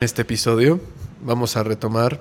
En este episodio vamos a retomar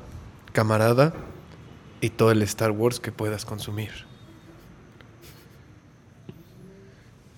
Camarada y todo el Star Wars que puedas consumir.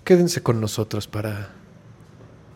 Quédense con nosotros para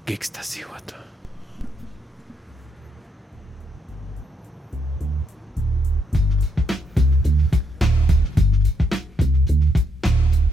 Geekstasiwato.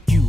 You,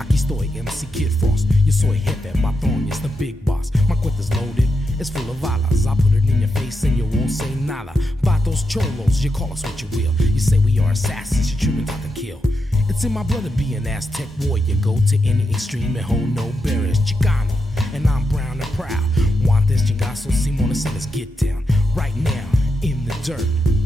aquí estoy, MC Kid Frost. Yo soy jefe, patrón, it's the big boss. My cuenta's loaded, it's full of balas. I put it in your face and you won't say nada. Vatos cholos, you call us what you will. You say we are assassins, you children talk to kill. It's in my to be an Aztec warrior. Go to any extreme and hold no barriers. Chicano, and I'm brown and proud. Want this chingazo, Simona, so let's get down. Right now, in the dirt.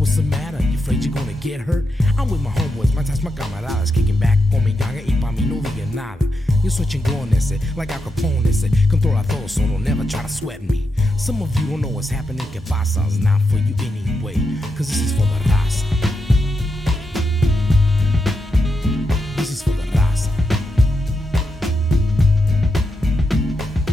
What's the matter? You afraid you're gonna get hurt? I'm with my homeboys, my ties, my camaradas, kicking back con mi ganga y pa' mí no diga nada. Yo soy chingón ese, like Al Capone ese, controla todo, so don't never try to sweat me. Some of you don't know what's happening, que pasa? It's not for you anyway, cause this is for the raza.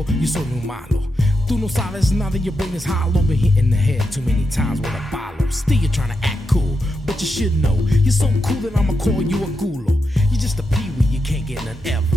Loco, yo soy muy malo. Tú no sabes nada, your brain is hollow. Been hit in the head too many times with a bottle. Still you're trying to act cool, but you should know. You're so cool that I'ma call you a gulo. You're just a peewee, you can't get none ever.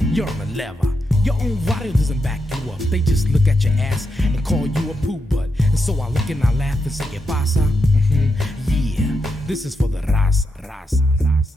You're on the lever. Your own radio doesn't back you up. They just look at your ass and call you a poo butt. And so I look and I laugh and say, ¿Qué pasa? hmm Yeah, this is for the raza, raza. Raza,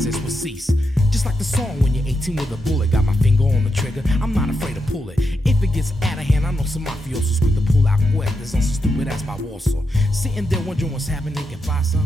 all the nonsense will cease. Just like the song when you're 18 with a bullet, got my finger on the trigger, I'm not afraid to pull it. If it gets out of hand, I know some mafiosos quick to pull out weapons on some stupid ass my Warsaw. Sitting there wondering what's happening, que pasa?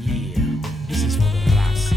Yeah, this is for the raza.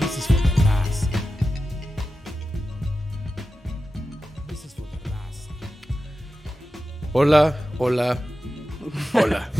This is for the raza. This is for the raza. Hola, hola, hola.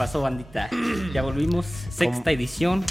¿Qué pasó, bandita? Ya volvimos, sexta edición,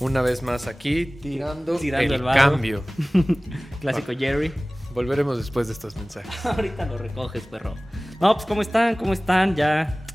Una vez más aquí tirando, Tirando el cambio. clásico Jerry. Volveremos después de estos mensajes. Ahorita lo recoges, perro. No, pues ¿cómo están? ¿Cómo están? Ya,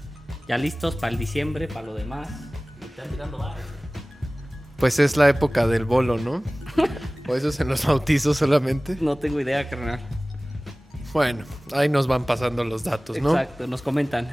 ya listos para el diciembre, para lo demás. Están tirando. Pues es la época del bolo, ¿no? O eso es en los bautizos solamente. No tengo idea, carnal. Bueno, ahí nos van pasando los datos, ¿no? Exacto, nos comentan.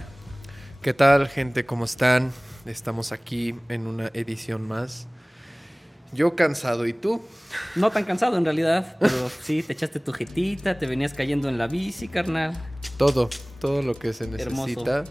¿Qué tal, gente? ¿Cómo están? Estamos aquí en una edición más. Yo cansado, ¿y tú? No tan cansado en realidad, pero sí, te echaste tu jetita, te venías cayendo en la bici, carnal. Todo, todo lo que se Hermoso. necesita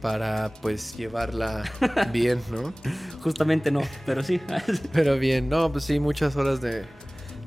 para pues llevarla bien, ¿no? Justamente no, pero sí. Pero bien, no, pues sí, muchas horas de,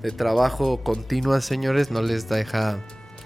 de trabajo continuas, señores, no les deja,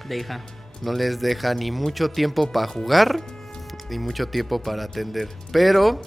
Deja. no les deja ni mucho tiempo para jugar, ni mucho tiempo para atender. Pero,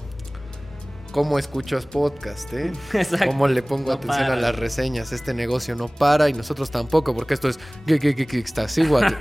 ¿cómo escuchas podcast, eh? Exacto. ¿Cómo le pongo No atención para. a las reseñas? Este negocio no para y nosotros tampoco, porque esto es... Sí, guate.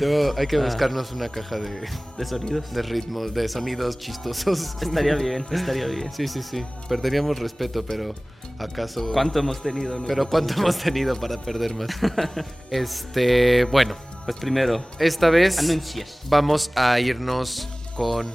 Luego hay que Ah. buscarnos una caja de, De sonidos. de ritmos, de sonidos chistosos. Estaría bien, estaría bien. Sí, sí, sí. Perderíamos respeto, pero ¿acaso? ¿Cuánto hemos tenido? No Pero ¿cuánto mucho. hemos tenido para perder más? este, bueno, Pues primero, esta vez anuncios. vamos a irnos con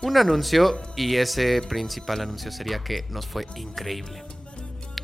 un anuncio y ese principal anuncio sería que nos fue increíble.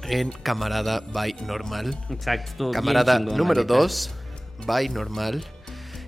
En Camarada by Normal. Exacto. Camarada chingón, número neta. 2, by Normal.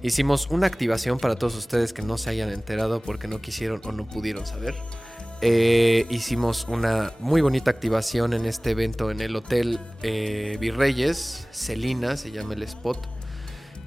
Hicimos una activación para todos ustedes que no se hayan enterado porque no quisieron o no pudieron saber. eh, hicimos una muy bonita activación en este evento en el Hotel eh, Virreyes, Celina se llama el spot.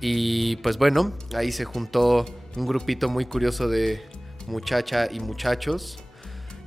Y pues bueno, ahí se juntó un grupito muy curioso de muchacha y muchachos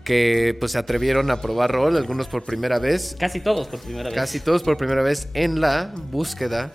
que pues se atrevieron a probar rol, algunos por primera vez, Casi todos por primera vez. casi todos por primera vez en la búsqueda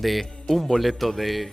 de un boleto de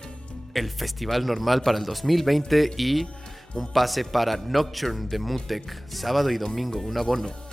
el festival normal para el 2020 y un pase para Nocturne de Mutec, sábado y domingo, un abono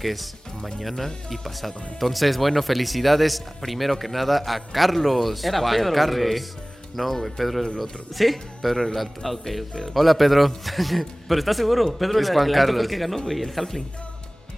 que es mañana y pasado. Entonces, bueno, felicidades primero que nada a Carlos. Era Juan Pedro, Carlos. No, güey, Pedro era el otro. ¿Sí? Pedro era el alto. Ah, ok, ok. ok. Hola, Pedro. Pero ¿estás seguro? Pedro Es el- Juan el alto fue el que ganó, güey, el Halfling.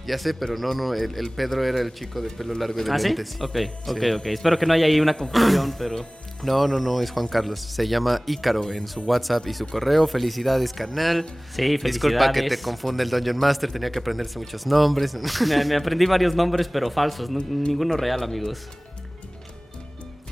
ya sé, pero no, no, el, el Pedro era el chico de pelo largo y de ¿Ah, sí? lentes. Ok, ok, Sí. ok. Espero que no haya ahí una confusión, pero... No, no, no, es Juan Carlos. Se llama Ícaro en su WhatsApp y su correo. Felicidades, carnal. Sí, Disculpa que te felicidades. confunde el Dungeon Master, tenía que aprenderse muchos nombres. Me, me aprendí varios nombres, pero falsos. no- ninguno real, amigos.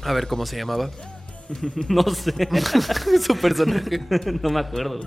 A ver cómo se llamaba. no sé. su personaje. no me acuerdo.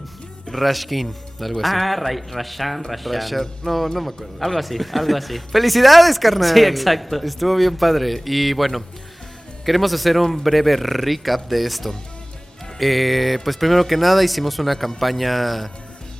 Rashkin, algo así. Ah, Ra- Rashan, Rashan. Rashad. No, no me acuerdo. Algo así, algo así. ¡Felicidades, carnal! Sí, exacto. Estuvo bien padre. Y bueno, queremos hacer un breve recap de esto. Eh, pues primero que nada hicimos una campaña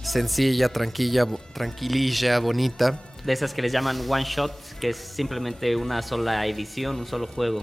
sencilla, tranquila, tranquililla, bonita. De esas que les llaman one shot, que es simplemente una sola edición, un solo juego.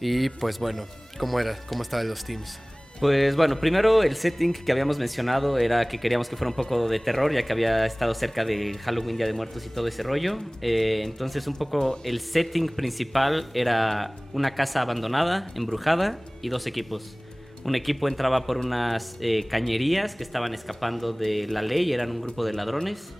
Y pues bueno, ¿cómo era? ¿Cómo estaban los teams? Pues bueno, primero el setting que habíamos mencionado era que queríamos que fuera un poco de terror, ya que había estado cerca de Halloween, Día de Muertos y todo ese rollo. Eh, entonces un poco el setting principal era una casa abandonada, embrujada y dos equipos. Un equipo entraba por unas eh, cañerías que estaban escapando de la ley, eran un grupo de ladrones.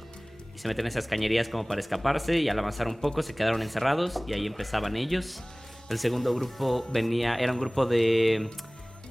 Y se meten en esas cañerías como para escaparse y al avanzar un poco se quedaron encerrados y ahí empezaban ellos. El segundo grupo venía, era un grupo de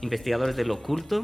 investigadores del oculto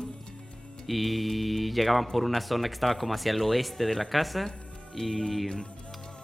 y llegaban por una zona que estaba como hacia el oeste de la casa y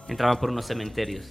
entraban por unos cementerios.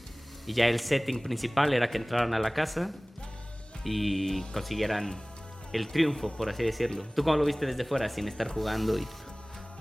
Y ya el setting principal era que entraran a la casa y consiguieran el triunfo, por así decirlo. ¿Tú cómo lo viste desde fuera sin estar jugando? Y...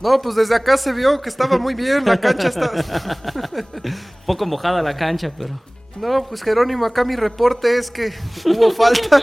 No, pues desde acá se vio que estaba muy bien, la cancha está... Poco mojada la cancha, pero... No, pues Jerónimo, acá mi reporte es que hubo falta.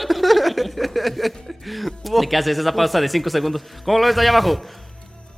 hubo, ¿De qué haces esa pausa de 5 segundos? ¿Cómo lo ves allá abajo?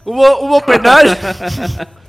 hubo, hubo penal.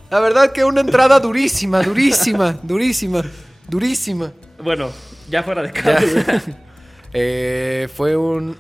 La verdad que una entrada durísima, durísima, durísima, durísima. Bueno, ya fuera de casa. Eh, fue un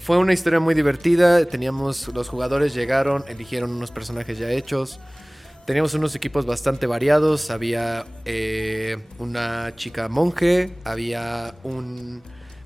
fue una historia muy divertida. Teníamos los jugadores llegaron, eligieron unos personajes ya hechos. Teníamos unos equipos bastante variados. Había eh, una chica monje, había un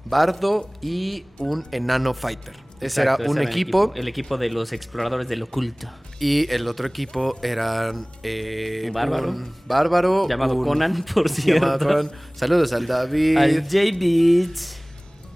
bardo y un enano fighter. Ese Exacto, era un el equipo, El equipo de los exploradores del oculto. y el otro equipo eran eh, Un bárbaro. un bárbaro, Llamado un- Conan, por cierto. Conan. Saludos al David. Al J-Beats.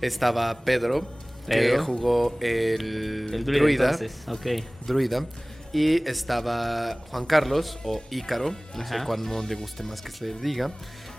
Estaba Pedro, que jugó el, El druida, druida. druida. Y estaba Juan Carlos o Ícaro, no sé cuándo le guste más que se le diga.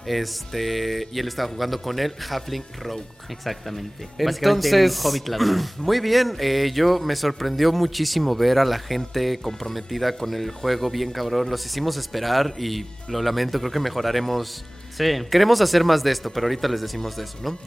Este, y él estaba jugando con el Halfling Rogue. Exactamente. Entonces- un hobbit. Muy bien, eh, yo me sorprendió muchísimo ver a la gente comprometida con el juego, bien cabrón. Los hicimos esperar y lo lamento, creo que mejoraremos Sí. Queremos hacer más de esto, pero ahorita les decimos de eso, ¿no?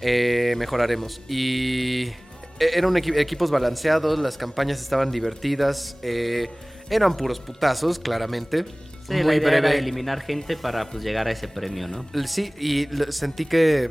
Eh, mejoraremos. Y eran equi- equipos balanceados, las campañas estaban divertidas, eh, eran puros putazos, claramente. Sí, la Muy era breve. eliminar gente para pues llegar a ese premio, ¿no? Sí, y sentí que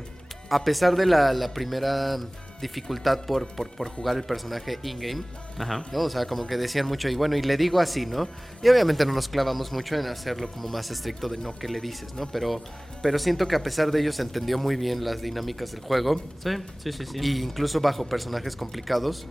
a pesar de la, la primera dificultad por, por, por jugar el personaje in-game, Ajá. ¿no? O sea, como que decían mucho, y bueno, y le digo así, ¿no? Y obviamente no nos clavamos mucho en hacerlo como más estricto de no que le dices, ¿no? Pero, pero siento que a pesar de ello se entendió muy bien las dinámicas del juego, Sí, sí, sí, sí. y incluso bajo personajes complicados,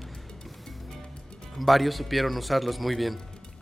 varios supieron usarlos muy bien.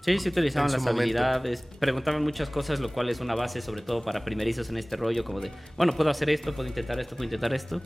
Sí, sí utilizaban las momento. habilidades, preguntaban muchas cosas, lo cual es una base sobre todo para primerizos en este rollo, como de, bueno, puedo hacer esto, puedo intentar esto, puedo intentar esto.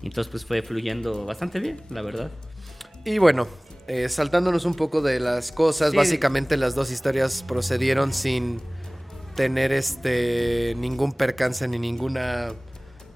Y entonces pues fue fluyendo bastante bien, la verdad. Y bueno, eh, saltándonos un poco de las cosas, Sí. básicamente las dos historias procedieron sin tener este ningún percance ni ninguna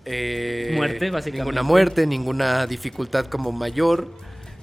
eh, Muerte, básicamente. Ninguna muerte, ninguna dificultad como mayor.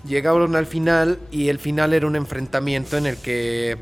Llegaron al final y el final era un enfrentamiento en el que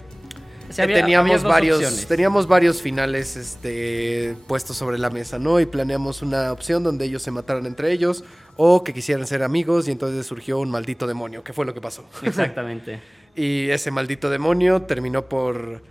O sea, había- teníamos había varios opciones. teníamos varios finales este puestos sobre la mesa, ¿no? Y planeamos una opción donde ellos se mataran entre ellos o que quisieran ser amigos y entonces surgió un maldito demonio, que fue lo que pasó. Exactamente. Y ese maldito demonio terminó por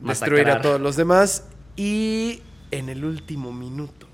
destruir a todos los demás y en el último minuto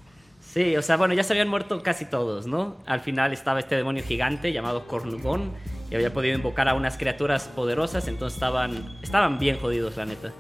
Sí, o sea, bueno, ya se habían muerto casi todos, ¿no? Al final estaba este demonio gigante llamado Cornugón y había podido invocar a unas criaturas poderosas, entonces estaban, estaban bien jodidos, la neta.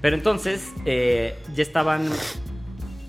Pero entonces eh, ya estaban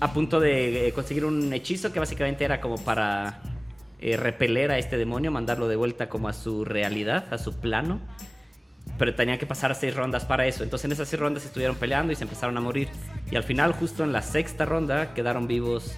a punto de eh, conseguir un hechizo que básicamente era como para eh, repeler a este demonio, mandarlo de vuelta como a su realidad, a su plano. Pero tenían que pasar seis rondas para eso. Entonces en esas seis rondas estuvieron peleando y se empezaron a morir. Y al final, justo en la sexta ronda, quedaron vivos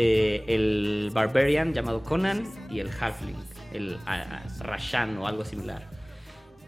eh, el Barbarian llamado Conan y el Halfling, el ah, Rashan o algo similar.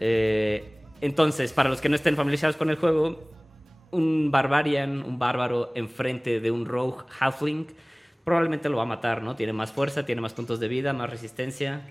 Eh, entonces, para los que no estén familiarizados con el juego, un Barbarian, un bárbaro enfrente de un Rogue Halfling, probablemente lo va a matar, ¿no? Tiene más fuerza, tiene más puntos de vida, más resistencia.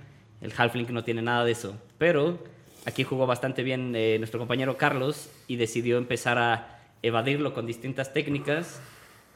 El Halfling no tiene nada de eso. Pero aquí jugó bastante bien eh, nuestro compañero Carlos y decidió empezar a evadirlo con distintas técnicas.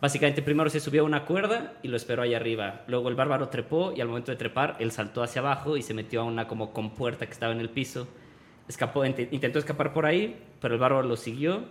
Básicamente primero se subió a una cuerda y lo esperó ahí arriba. Luego el bárbaro trepó y al momento de trepar él saltó hacia abajo y se metió a una como compuerta que estaba en el piso. Escapó, int- intentó escapar por ahí, pero el bárbaro lo siguió.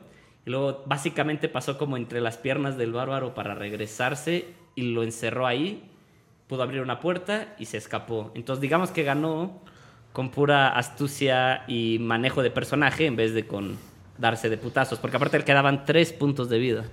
Y luego básicamente pasó como entre las piernas del bárbaro para regresarse y lo encerró ahí. Pudo abrir una puerta y se escapó. Entonces digamos que ganó con pura astucia y manejo de personaje en vez de con darse de putazos. Porque aparte le quedaban tres puntos de vida.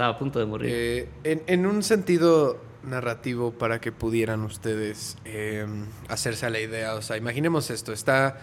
Estaba a punto de morir. Eh, en, en un sentido narrativo para que pudieran ustedes eh, hacerse a la idea. O sea, imaginemos esto, está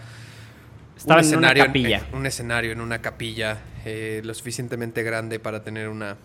Estaba en una capilla. un escenario en una capilla eh, lo suficientemente grande para tener una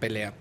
pelea.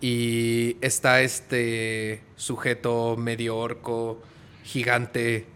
Y está este sujeto medio orco, gigante,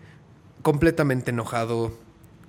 completamente enojado,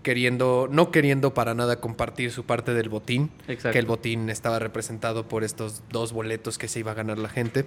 queriendo, no queriendo para nada compartir su parte del botín. Exacto. Que el botín estaba representado por estos dos boletos que se iba a ganar la gente.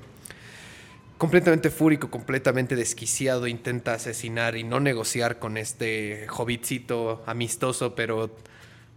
Completamente fúrico, completamente desquiciado, intenta asesinar y no negociar con este hobbitcito amistoso, pero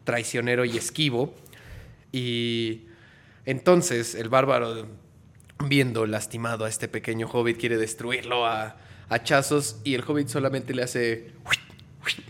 traicionero y esquivo. Y entonces el bárbaro, viendo lastimado a este pequeño hobbit, quiere destruirlo a hachazos y el hobbit solamente le hace...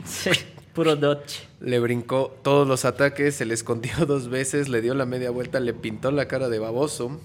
Sí, puro dodge. Le brincó todos los ataques, se le escondió dos veces, le dio la media vuelta, le pintó la cara de baboso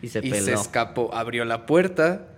Y se y peló. se escapó. Abrió la puerta,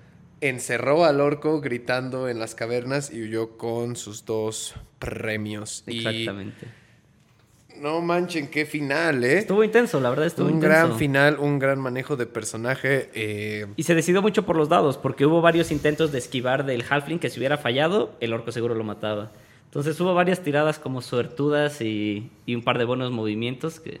encerró al orco gritando en las cavernas y huyó con sus dos premios. Exactamente. Y no manchen, qué final, ¿eh? Estuvo intenso, la verdad estuvo un intenso. gran final, un gran manejo de personaje. eh, Y se decidió mucho por los dados, porque hubo varios intentos de esquivar del Halfling que si hubiera fallado, el orco seguro lo mataba. Entonces hubo varias tiradas como suertudas y, y un par de buenos movimientos que...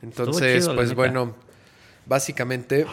entonces, chido, pues bueno, básicamente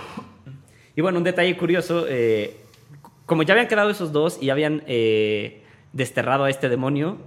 Y bueno, un detalle curioso, eh, como ya habían quedado esos dos y habían eh, desterrado a este demonio,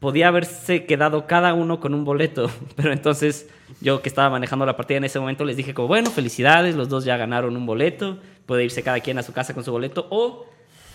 podía haberse quedado cada uno con un boleto. Pero entonces yo que estaba manejando la partida en ese momento les dije como, bueno, felicidades, los dos ya ganaron un boleto, puede irse cada quien a su casa con su boleto o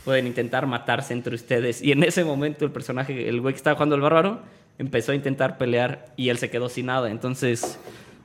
pueden intentar matarse entre ustedes. Y en ese momento el personaje, el güey que estaba jugando el bárbaro, empezó a intentar pelear y él se quedó sin nada. Entonces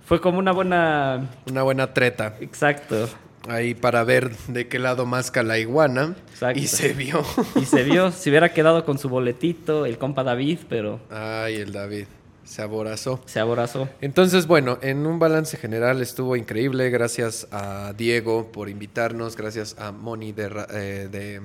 fue como una buena... una buena treta. Exacto. Ahí para ver de qué lado masca la iguana. Exacto. Y se vio. Y se vio, si hubiera quedado con su boletito, el compa David, pero Ay, el David. Se aborazó. se aborazó. Entonces, bueno, en un balance general estuvo increíble. Gracias a Diego por invitarnos. Gracias a Moni de, eh, de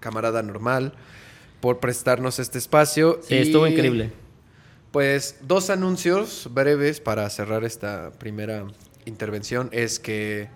Camarada Normal por prestarnos este espacio. Sí, estuvo increíble. Pues dos anuncios breves para cerrar esta primera intervención. Es que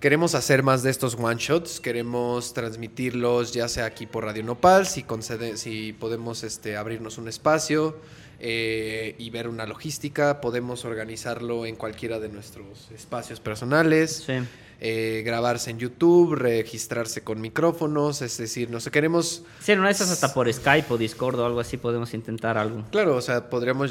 queremos hacer más de estos one shots. Queremos transmitirlos ya sea aquí por Radio Nopal, si, concede, si podemos este, abrirnos un espacio eh, y ver una logística. Podemos organizarlo en cualquiera de nuestros espacios personales. Sí. Eh, grabarse en YouTube, registrarse con micrófonos, es decir, no sé, queremos Sí, en una de esas hasta por Skype o Discord o algo así podemos intentar algo. Claro, o sea, podríamos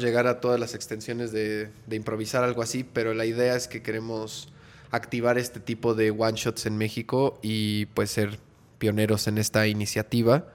llegar a todas las extensiones de, de improvisar algo así, pero la idea es que queremos activar este tipo de one shots en México y pues ser pioneros en esta iniciativa.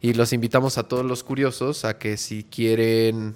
Y los invitamos a todos los curiosos a que si quieren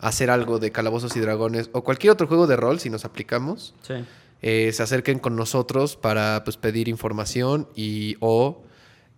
hacer algo de Calabozos y Dragones o cualquier otro juego de rol, si nos aplicamos, Sí. Eh, se acerquen con nosotros para pues, pedir información y o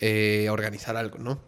eh, organizar algo, ¿no?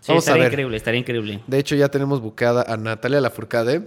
Sí, Vamos a estaría ver. increíble, estaría increíble. De hecho, ya tenemos bucada a Natalia Lafourcade,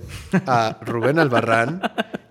a Rubén Albarrán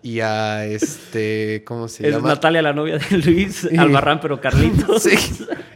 y a este, ¿cómo se Es llama? Natalia, la novia de Luis. Albarrán, pero Carlitos, Sí.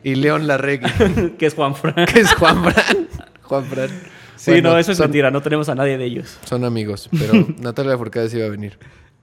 Y León Larregui, que es Juan Fran. que es Juan Fran. Juan Fran. Sí, Bueno, no, eso es son- mentira, no tenemos a nadie de ellos. Son amigos, pero Natalia Lafourcade sí va a venir.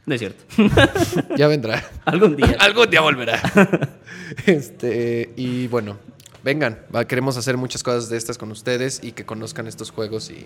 No es cierto. Ya vendrá. Algún día. Algún día volverá. este, y bueno, vengan, va, queremos hacer muchas cosas de estas con ustedes y que conozcan estos juegos y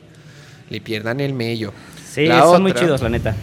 le pierdan el mello. Sí, La son muy otra- chidos, la neta.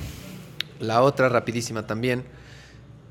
La otra, rapidísima también.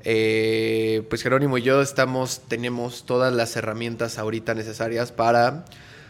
eh, pues Jerónimo y yo estamos, tenemos todas las herramientas ahorita necesarias para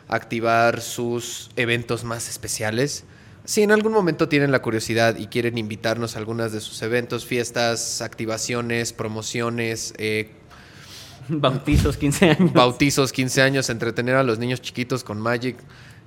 activar sus eventos más especiales. Si en algún momento tienen la curiosidad y quieren invitarnos a algunas de sus eventos, fiestas, activaciones, promociones, eh, Bautizos, 15 años. bautizos, 15 años, entretener a los niños chiquitos con Magic,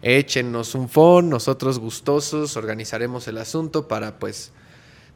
échenos un phone, nosotros gustosos organizaremos el asunto para pues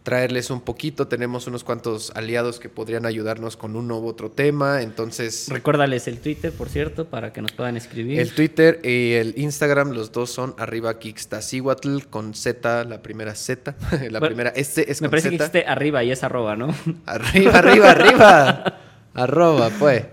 traerles un poquito. Tenemos unos cuantos aliados que podrían ayudarnos con uno u otro tema, entonces Recuérdales el Twitter, por cierto, para que nos puedan escribir. el Twitter y el Instagram, los dos son arriba Kixtasíhuatl con Z, la primera Z, la Bueno, primera S es Me con parece Z. que existe arriba y es arroba, ¿no? Arriba, arriba, arriba. Arroba, pues.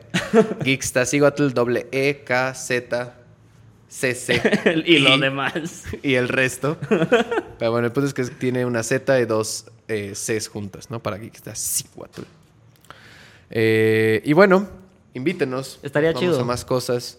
Geekstasíhuatl, doble E, K, Z, C, C. y lo demás. Y el resto. Pero bueno, el punto es que tiene una Z y dos eh, Cs juntas, ¿no? Para Geekstasíhuatl. Eh, y bueno, invítenos. Estaría Vamos chido. a más cosas.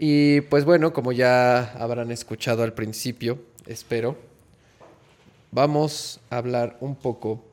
Y pues bueno, como ya habrán escuchado al principio, espero, vamos a hablar un poco.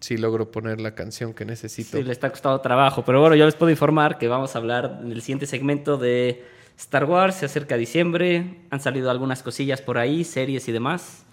Si logro poner la canción que necesito. Sí, le está costando trabajo. Pero bueno, yo les puedo informar que vamos a hablar en el siguiente segmento de Star Wars. Se acerca diciembre. Han salido algunas cosillas por ahí, series y demás.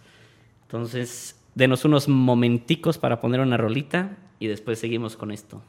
Entonces, denos unos momenticos para poner una rolita y después seguimos con esto.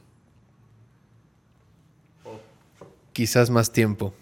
Quizás más tiempo.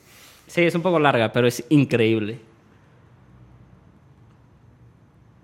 Sí, es un poco larga, pero es increíble.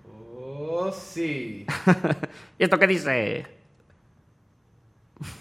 Oh, sí. ¿Y esto qué dice?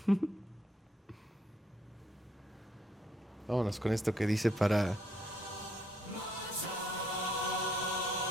Vámonos con esto que dice para...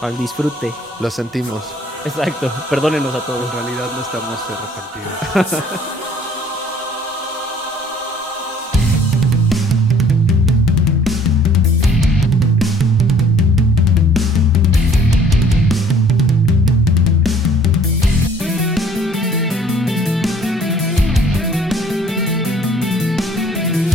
Al disfrute. Lo sentimos. Exacto. Perdónenos a En todos. realidad no estamos arrepentidos.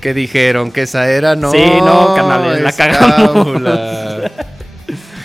¿Qué dijeron? ¿Que esa era? No. Sí, no, carnales, la cagamos.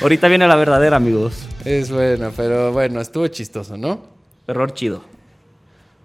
Ahorita viene la verdadera, amigos. es buena, pero bueno, estuvo chistoso, ¿no? Error chido.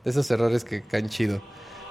De esos errores que caen chido.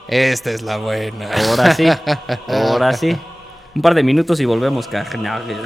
Esta es la buena. Ahora sí. Ahora sí. Un par de minutos y volvemos, carnales.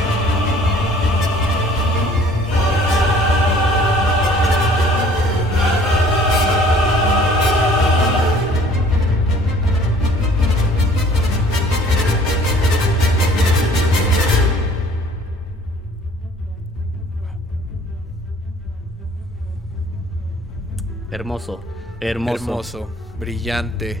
Hermoso. Brillante,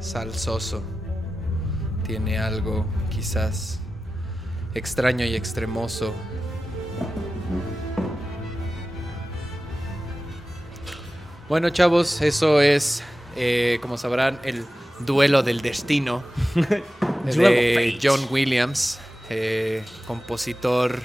salsoso. Tiene algo quizás extraño y extremoso. Bueno, chavos, eso es, eh, como sabrán, el duelo del destino de. John Williams, eh, compositor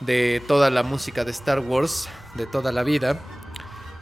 de toda la música de Star Wars, de toda la vida,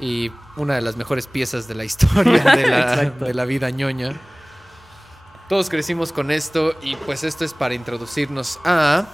y una de las mejores piezas de la historia de la, Exacto. de la vida ñoña. Todos crecimos con esto y pues esto es para introducirnos a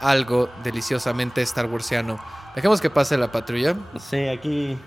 algo deliciosamente Star Warsiano. Dejemos que pase la patrulla. Sí, aquí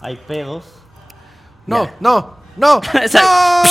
hay pedos. No, Ya. no, no, Exacto.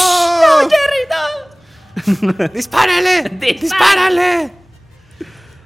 no, ¡Dispárale! Dispara. ¡Dispárale!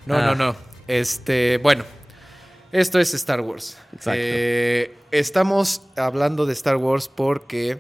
No, Ah. no, no. Este, bueno. Esto es Star Wars. Exacto. Eh, estamos hablando de Star Wars porque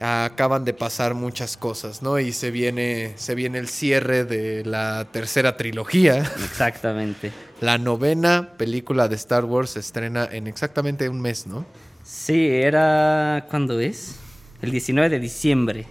acaban de pasar muchas cosas, ¿no? Y se viene, se viene el cierre de la tercera trilogía. Exactamente. La novena película de Star Wars se estrena en exactamente un mes, ¿no? Sí, era. ¿Cuándo es? El 19 de diciembre.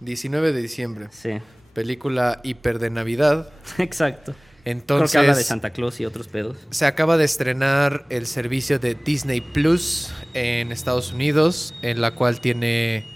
19 de diciembre. Sí, Película hiper de Navidad. exacto. Entonces, Creo que habla de Santa Claus y otros pedos. se acaba de estrenar el servicio de Disney Plus en Estados Unidos, en la cual tiene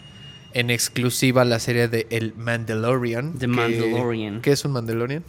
en exclusiva la serie de El Mandalorian. The que- Mandalorian. ¿Qué es un Mandalorian?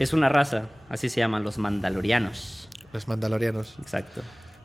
Es una raza, así se llaman los mandalorianos. Los Mandalorianos. Exacto.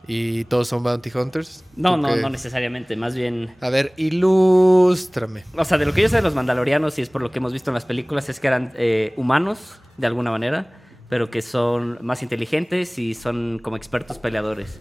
¿Y todos son Bounty Hunters? No, ¿Tú no, qué? no necesariamente. Más bien. A ver, ilústrame. O sea, de lo que yo sé de los mandalorianos, y es por lo que hemos visto en las películas, es que eran eh, humanos, de alguna manera, pero que son más inteligentes y son como expertos peleadores.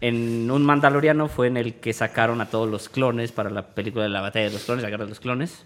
En un mandaloriano fue en el que sacaron a todos los clones para la película de la batalla de los clones, la guerra de los clones.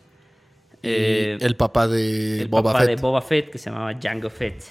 Eh, el papá de el Boba papá Fett. de Boba Fett, que se llamaba Jango Fett.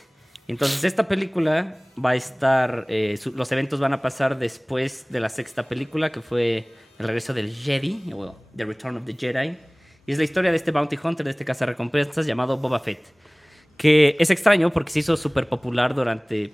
Entonces, esta película va a estar. eh, su- los eventos van a pasar después de la sexta película, que fue El regreso del Jedi, o The Return of the Jedi. Y es la historia de este Bounty Hunter, de este cazarrecompensas llamado Boba Fett. Que es extraño porque se hizo súper popular durante.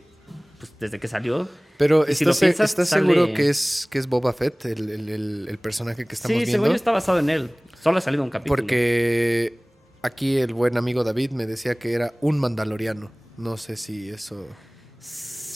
Pues, desde que salió. Pero si ¿estás, piensas, estás sale- seguro que es, que es Boba Fett, el, el- el- el personaje que estamos Sí, viendo? según yo está basado en él. Solo ha salido un capítulo. Porque aquí el buen amigo David me decía que era un mandaloriano. No sé si eso...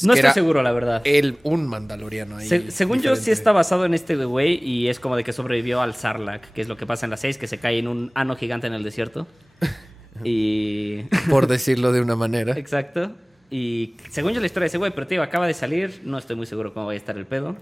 No estoy seguro, la verdad. Él, un mandaloriano ahí. Se- según yo, sí está basado en este güey y es como de que sobrevivió al Sarlacc, que es lo que pasa en la 6, que se cae en un ano gigante en el desierto. Y. Por decirlo de una manera. Exacto. Y según yo, la historia de ese güey, pero te digo, acaba de salir. No estoy muy seguro cómo va a estar el pedo.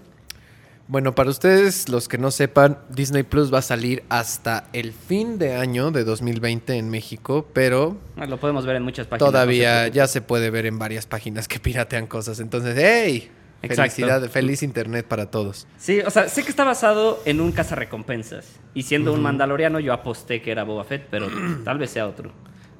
Bueno, para ustedes, los que no sepan, Disney Plus va a salir hasta el fin de año de 2020 en México, pero Ah, Lo podemos ver en muchas páginas. todavía no se ya se puede ver en varias páginas que piratean cosas. Entonces, ¡hey! Exacto. Felicidad, feliz internet para todos. Sí, o sea, sé que está basado en un cazarrecompensas. Y siendo un mandaloriano, yo aposté que era Boba Fett, pero tal vez sea otro.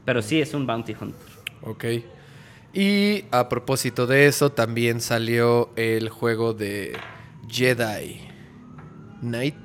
Pero sí es un bounty hunter. Ok. Y a propósito de eso, también salió el juego de Jedi Knight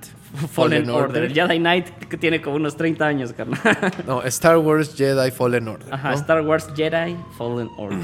Fallen, Order. Jedi Knight que tiene como unos 30 años, carnal. No, Star Wars Jedi Fallen Order. Ajá, ¿no? Star Wars Jedi Fallen Order.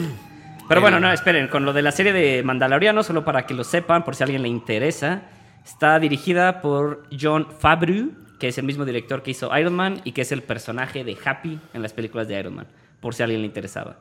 Pero bueno, no, esperen, con lo de la serie de Mandaloriano, solo para que lo sepan, por si a alguien le interesa, está dirigida por John Favreau, que es el mismo director que hizo Iron Man y que es el personaje de Happy en las películas de Iron Man, por si a alguien le interesaba.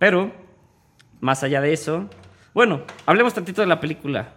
Pero, más allá de eso, bueno, hablemos tantito de la película.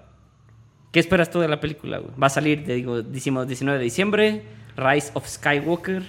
¿Qué esperas tú de la película? güey? Va a salir, te digo, decimos 19 de diciembre, Rise of Skywalker,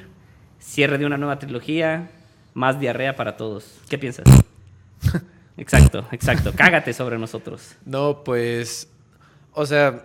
cierre de una nueva trilogía, más diarrea para todos. ¿Qué piensas? Exacto, exacto. Cágate sobre nosotros. No, pues. O sea,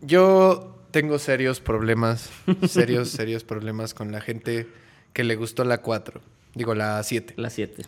yo tengo serios problemas. Serios, serios problemas con la gente que le gustó la 4. Digo, la 7. La 7.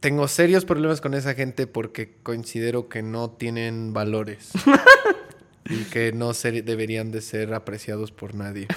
Tengo serios problemas con esa gente porque considero que no tienen valores. y que no deberían de ser apreciados por nadie.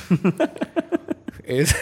es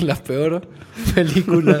la peor película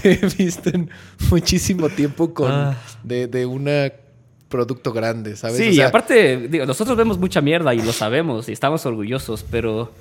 que he visto en muchísimo tiempo con de, de una producto grande, ¿sabes? Sí, O y aparte, digo, nosotros vemos mucha mierda y lo sabemos y estamos orgullosos, pero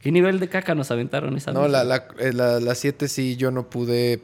¿qué nivel de caca nos aventaron esa No, la, la, eh, la, la 7 sí yo no pude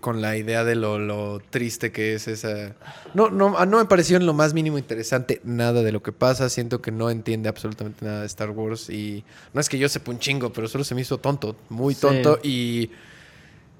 con la idea de lo, lo triste que es esa. No, no, ah, no me pareció en lo más mínimo interesante nada de lo que pasa. Siento que no entiende absolutamente nada de Star Wars. Y no es que yo sepa un chingo, pero solo se me hizo tonto, muy Sí. tonto. Y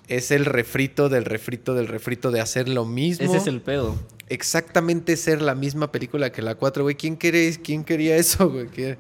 es el refrito del refrito del refrito de hacer lo mismo. Ese es el pedo. Exactamente ser la misma película que la 4, güey. ¿Quién, quiere, ¿Quién quería eso, güey? ¿Qué-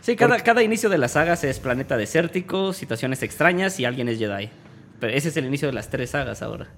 Sí, cada, Porque- cada inicio de las sagas es planeta desértico, situaciones extrañas y alguien es Jedi. Pero ese es el inicio de las tres sagas ahora.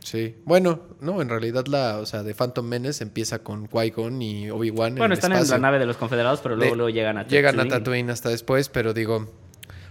Sí. Bueno, no, en realidad la, o sea, de Phantom Menace empieza con Qui-Gon y Obi-Wan Bueno, en están en la nave de los confederados, pero luego, De- luego llegan a Llegan a Tatooine. Tatooine hasta después, pero digo,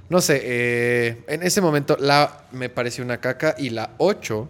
no sé, eh, en ese momento la me pareció una caca y la 8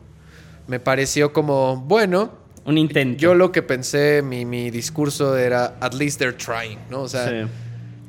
me pareció como, bueno, Un intento. yo lo que pensé, mi, mi discurso era, at least they're trying, ¿no? O sea, Sí.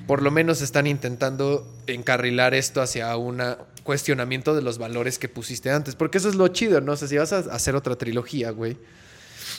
por lo menos están intentando encarrilar esto hacia un cuestionamiento de los valores que pusiste antes. Porque eso es lo chido, ¿no? O sea, si vas a hacer otra trilogía, güey,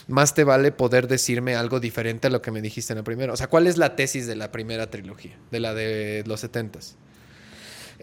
más te vale poder decirme algo diferente a lo que me dijiste en la primera. O sea, ¿cuál es la tesis de la primera trilogía? De la de los setentas.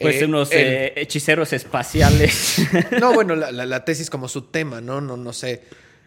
Pues Eh, unos eh, hechiceros espaciales. No, bueno, la, la- la tesis como su tema, ¿no? No, no sé.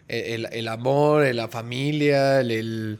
El, el amor, la familia, el, el-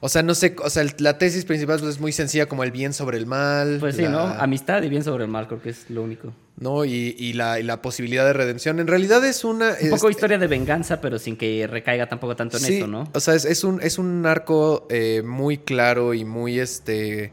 O sea, no sé. O sea, la tesis principal pues, es muy sencilla, como el bien sobre el mal. pues sí, la- ¿no? Amistad y bien sobre el mal, creo que es lo único. ¿no? Y, y la, y la posibilidad de redención. En realidad es una. Un poco historia de venganza, pero sin que recaiga tampoco tanto en sí, eso, ¿no? O sea, es, es un, es un arco eh, muy claro y muy este.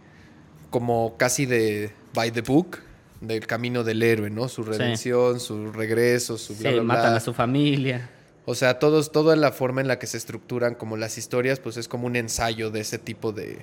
como casi de by the book. Del camino del héroe, ¿no? Su redención, su regreso, su bla, Sí, bla, matan a su familia. O sea, todos, toda la forma en la que se estructuran como las historias, pues es como un ensayo de ese tipo de...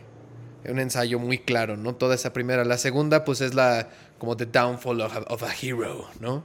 Un ensayo muy claro, ¿no? Toda esa primera. La segunda, pues es la... como the downfall of a, of a hero, ¿no?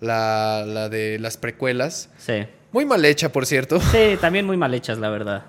La, la de las precuelas. Sí. Muy mal hecha, por cierto. Sí, también muy mal hechas, la verdad.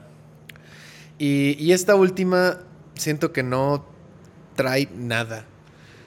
Y, y esta última, siento que no trae nada.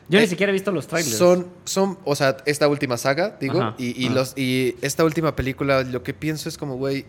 Yo Eh, ni siquiera he visto los trailers. Son, son, o sea, esta última saga, digo, Ajá, y, y ajá. los, y esta última película, lo que pienso es como, güey,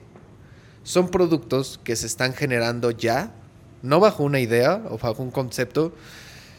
son productos que se están generando ya, no bajo una idea o bajo un concepto,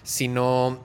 sino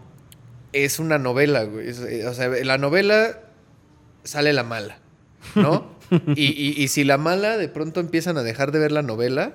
es una novela, güey. Eh, o sea, la novela sale la mala, ¿no? y, y- y si la mala de pronto empiezan a dejar de ver la novela,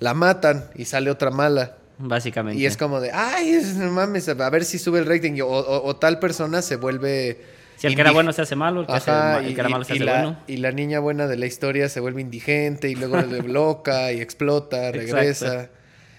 la matan y sale otra mala. Básicamente. Y es como de, ay, no mames, a ver si sube el rating. O, o- o tal persona se vuelve. Si el que era bueno se hace malo, el que, Ajá, el y, que era malo se hace la, bueno. y la niña buena de la historia se vuelve indigente y luego le loca y explota, Exacto. regresa.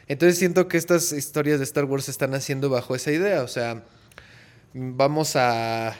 Entonces siento que estas historias de Star Wars se están haciendo bajo esa idea. O sea, vamos a.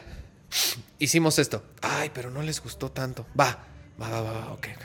Hicimos esto. Ay, pero no les gustó tanto. Va, va, va, va, va, ok, ok.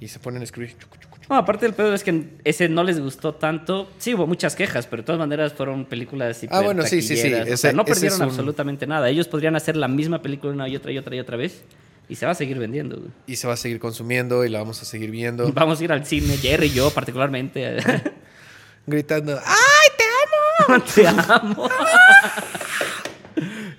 Y se ponen a escribir. chucu. No, aparte el pedo es que ese no les gustó tanto. Sí, hubo muchas quejas, pero de todas maneras fueron películas Ah, bueno, sí, sí, sí. O sea, no perdieron un- absolutamente nada. Ellos podrían hacer la misma película una y otra y otra y otra vez y se va a seguir vendiendo. güey. Y se va a seguir consumiendo y la vamos a seguir viendo. Vamos a ir al cine, Jerry y yo particularmente. Gritando, ¡ay, te amo! Te amo.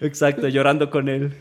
Exacto, llorando con él.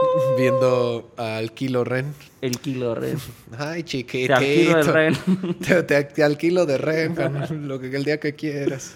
Viendo al Kilo Ren. El kilo ren. Ay, Te chiquitito. alquilo el ren. Te, te- te alquilo de Ren, con lo que el día que quieras.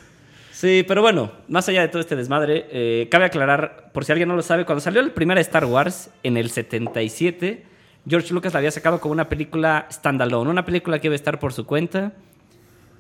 Sí, pero bueno, más allá de todo este desmadre, eh, cabe aclarar, por si alguien no lo sabe, cuando salió el primer Star Wars en el 77, George Lucas la había sacado como una película standalone, una película que iba a estar por su cuenta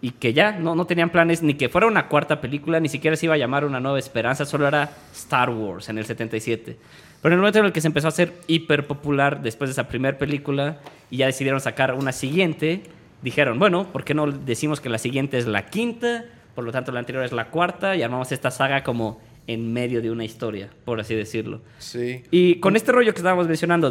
y que ya no, no tenían planes ni que fuera una cuarta película, ni siquiera se iba a llamar Una Nueva Esperanza, solo era Star Wars en el 77. Pero en el momento en el que se empezó a hacer hiper popular después de esa primera película y ya decidieron sacar una siguiente, dijeron, bueno, ¿por qué no decimos que la siguiente es la quinta? Por lo tanto, la anterior es la cuarta y armamos esta saga como en medio de una historia, por así decirlo. Sí. Y con este rollo que estábamos mencionando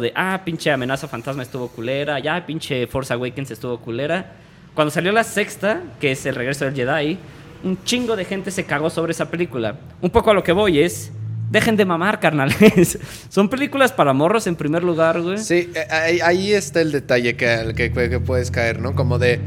de, ah, pinche amenaza fantasma estuvo culera, ya pinche Force Awakens estuvo culera, cuando salió la sexta, que es el regreso del Jedi, un chingo de gente se cagó sobre esa película. Un poco a lo que voy es, dejen de mamar, carnales. Son películas para morros en primer lugar, güey. Sí, eh, ahí, ahí está el detalle que, que, que puedes caer, ¿no? Como de.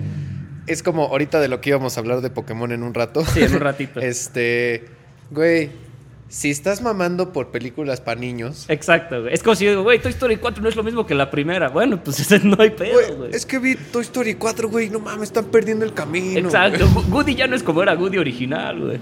Es como ahorita de lo que íbamos a hablar de Pokémon en un rato. Sí, en un ratito. este. Güey, si estás mamando por películas para niños. Exacto, güey. Es como si yo digo, güey, Toy Story 4 no es lo mismo que la primera. Bueno, pues ese no hay pedo, Güey, güey. es que vi Toy Story 4, güey. No mames, están perdiendo el camino. Exacto. Goody ya no es como era Goody original, güey.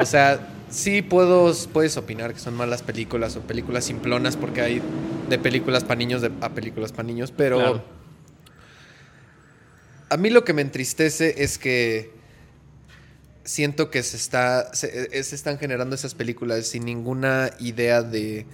O sea, sí puedo, puedes opinar que son malas películas o películas simplonas porque hay de películas para niños de- a películas para niños, pero Claro. a mí lo que me entristece es que siento que se está se, eh, se están generando esas películas sin ninguna idea de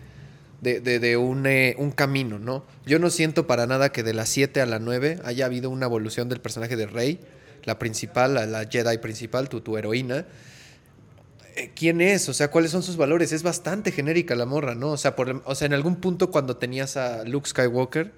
de, de- de un, eh, un camino, ¿no? Yo no siento para nada que de las 7 a la 9 haya habido una evolución del personaje de Rey, la principal, la, la Jedi principal, tu, tu heroína. Eh, ¿Quién es? O sea, ¿cuáles son sus valores? Es bastante genérica la morra, ¿no? O sea, por, o sea, en algún punto cuando tenías a Luke Skywalker,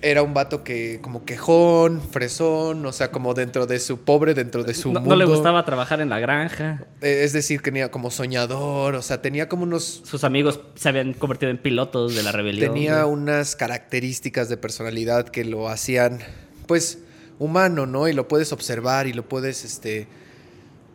era un vato que como quejón, fresón, o sea, como dentro de su pobre, dentro de su No, mundo. no le gustaba trabajar en la granja. Eh, Es decir, que tenía como soñador, o sea, tenía como unos Sus amigos se habían convertido en pilotos de la rebelión. tenía unas características de personalidad que lo hacían, pues, humano, ¿no? Y lo puedes observar y lo puedes, este,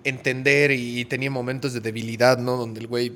entender y, tenía momentos de debilidad, ¿no? Donde el güey,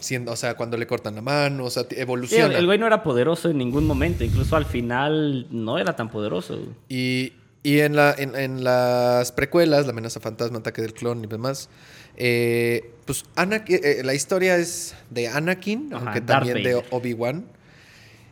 siendo, o sea, cuando le cortan la mano, o sea, t- Sí, el, evoluciona. el güey no era poderoso en ningún momento. Incluso al final no era tan poderoso. Y, y en, la, en, en las precuelas, La amenaza fantasma, Ataque del clon y demás, eh, pues Anakin- eh, la historia es de Anakin, Ajá, aunque también de. Obi-Wan.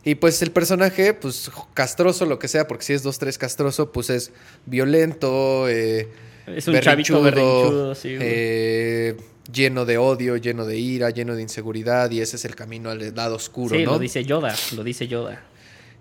Y pues el personaje, pues castroso, lo que sea, porque si es 2-3 castroso, pues es violento, eh, Es un chavito berrinchudo, sí, eh, lleno de odio, lleno de ira, lleno de inseguridad, y ese es el camino al lado oscuro, sí, ¿no? lo dice Yoda. Lo dice Yoda.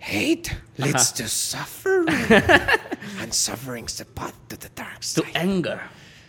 Hate leads Ajá. to suffering, and suffering's the path to the dark To side. anger.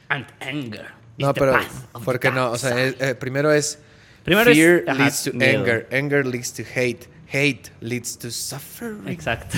And anger. No, pero porque no, o sea, es- eh, primero es Primero es, fear ajá, leads to miedo. anger, anger leads to hate, hate leads to suffering. Exacto.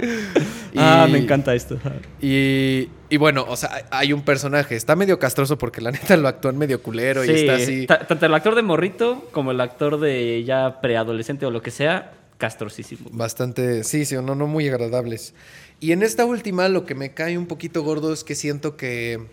Y- Ah, me encanta esto. Y, y bueno, o sea, hay un personaje, está medio castroso porque la neta lo actúan medio culero y está así. ta- tanto el actor de morrito como el actor de ya preadolescente o lo que sea, castrosísimo. Bastante, sí, sí, no, no muy agradables. Y en esta última lo que me cae un poquito gordo es que siento que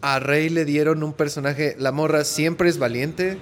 a Rey le dieron un personaje, la morra siempre es valiente,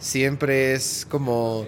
siempre es como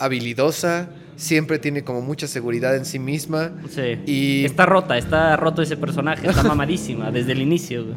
habilidosa, siempre tiene como mucha seguridad en sí misma. Sí. Y- Está rota, está roto ese personaje, está mamadísima desde el inicio. güey.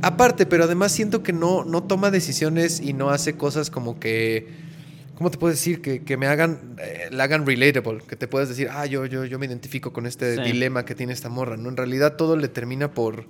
Aparte, pero además siento que no, no toma decisiones y no hace cosas como que. ¿Cómo te puedo decir? Que, que me hagan. eh, la hagan relatable. Que te puedas decir, ah, yo, yo, yo me identifico con este Sí. dilema que tiene esta morra. ¿no? En realidad todo le termina por.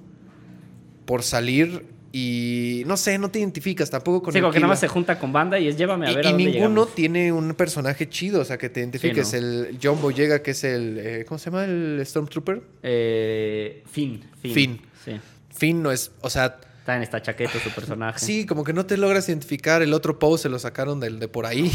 por salir. Y no sé, no te identificas tampoco con Sí, el como que nada más se junta con banda y es llévame a Y, ver y a dónde ninguno llegamos. tiene un personaje chido, o sea, que te identifiques. ¿no? El John Boyega, que es el. eh, ¿Cómo se llama? El Stormtrooper. Eh, Finn, Finn. Finn. Sí. Finn no es. O sea, Está en esta chaqueta su personaje. Sí, como que no te logras identificar. El otro Poe se lo sacaron del de por ahí.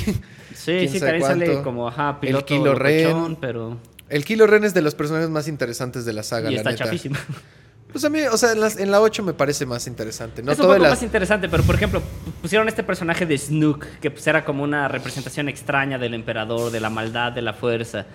Sí, sí, también sale como, ajá, El piloto Kylo Ren. locochón, pero... El Kilo Ren es de los personajes más interesantes de la saga, Y la está neta. Pues a mí, o sea, en, las- en la 8 me parece más interesante. No es un poco las. más interesante, pero por ejemplo, pusieron este personaje de Snook, que pues era como una representación extraña del emperador, de la maldad, de la fuerza.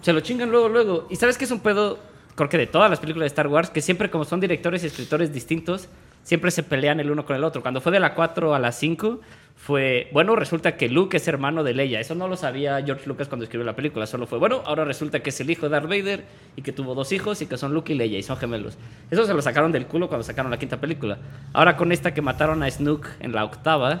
Se lo chingan luego, luego. Y sabes que es un pedo, creo que de todas las películas de Star Wars, que siempre como son directores y escritores distintos, siempre se pelean el uno con el otro. Cuando fue de la 4 a la 5, fue, bueno, resulta que Luke es hermano de Leia. Eso no lo sabía George Lucas cuando escribió la película. Solo fue, bueno, ahora resulta que es el hijo de Darth Vader y que tuvo dos hijos y que son Luke y Leia y son gemelos. Eso se lo sacaron del culo cuando sacaron la quinta película. Ahora con esta que mataron a Snook en la octava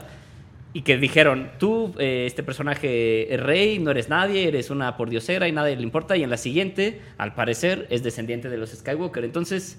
y que dijeron, tú, eh, este personaje es rey, no eres nadie, eres una pordiosera y nadie le importa. Y en la siguiente, al parecer, es descendiente de los Skywalker. Entonces,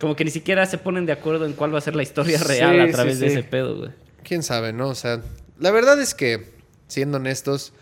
como que ni siquiera se ponen de acuerdo en cuál va a ser la historia Sí, real a sí, través de sí. ese pedo, güey. Quién sabe, ¿no? O sea, la verdad es que, siendo honestos,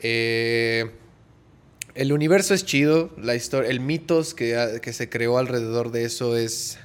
eh, el universo es chido. La historia, el mitos que, que se creó alrededor de eso es.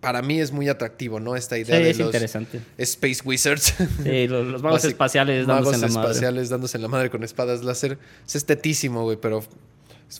Para mí es muy atractivo, ¿no? Esta idea Sí, de es los interesante. Space Wizards. Sí, los, los magos Basic- espaciales dándose magos en la madre. espaciales dándose en la madre con espadas láser. Es estetísimo, güey, pero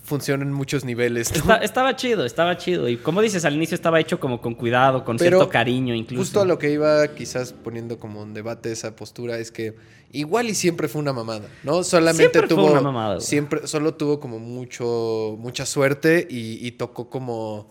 funciona en muchos niveles. ¿no? Está- estaba chido, estaba chido. Y como dices, al inicio estaba hecho como con cuidado, con Pero cierto cariño incluso. Justo a lo que iba quizás poniendo como en debate esa postura es que igual y siempre fue una mamada, ¿no? Solamente Siempre fue tuvo una mamada, güey. siempre solo tuvo como mucho mucha suerte y, y tocó como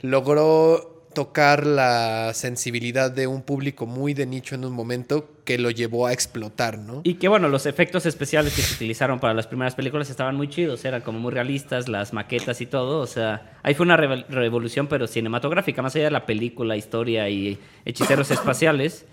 logró tocar la sensibilidad de un público muy de nicho en un momento que lo llevó a explotar, ¿no? Y que bueno, los efectos especiales que se utilizaron para las primeras películas estaban muy chidos, eran como muy realistas, las maquetas y todo, o sea, ahí fue una revolución pero cinematográfica, más allá de la película, historia y hechiceros espaciales.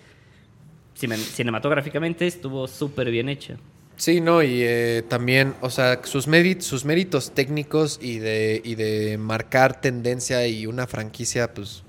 cine- cinematográficamente estuvo súper bien hecha. Sí, no, y eh, también, o sea, sus, méritos, sus méritos técnicos y de, y de marcar tendencia y una franquicia, pues,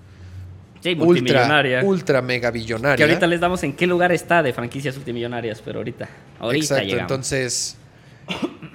Sí, ultra, multimillonaria. ultra mega billonaria. Que ahorita les damos en qué lugar está de franquicias multimillonarias, pero ahorita, ahorita Exacto, llegamos. entonces,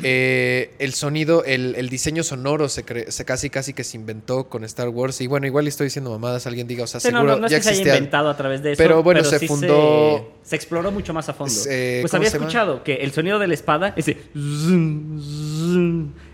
eh, el sonido, el, el diseño sonoro se, cre- se casi, casi que se inventó con Star Wars. Y bueno, igual estoy diciendo mamadas, alguien diga, o sea, Sí, seguro no, no es ya que se haya inventado a través de eso. Pero bueno, se sí fundó- Se, se exploró mucho más a fondo. Pues ¿cómo había escuchado que el sonido de la espada, ese.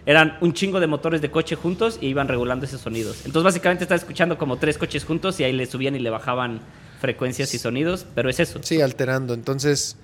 eran un chingo de motores de coche juntos y iban regulando esos sonidos. Entonces, básicamente, estás escuchando como tres coches juntos y ahí le subían y le bajaban frecuencias y sonidos, pero es eso. Sí, alterando. Entonces,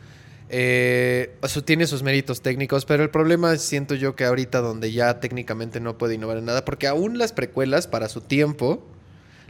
eh, eso tiene sus méritos técnicos, pero el problema siento yo que ahorita donde ya técnicamente no puede innovar en nada, porque aún las precuelas para su tiempo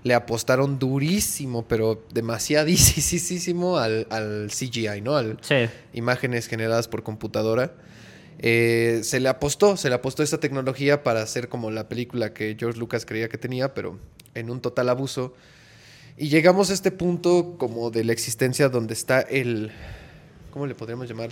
le apostaron durísimo, pero demasiadísimo al, al CGI, ¿no? Al Sí. imágenes generadas por computadora. Eh, se le apostó, se le apostó esa tecnología para hacer como la película que George Lucas creía que tenía, pero en un total abuso. Y llegamos a este punto como de la existencia donde está el, ¿cómo le podríamos llamar?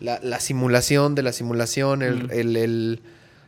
La, la simulación de la simulación, el, Mm. el- el-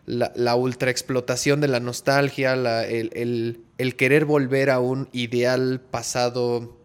la, la ultra explotación de la nostalgia, la- el, el- el querer volver a un ideal pasado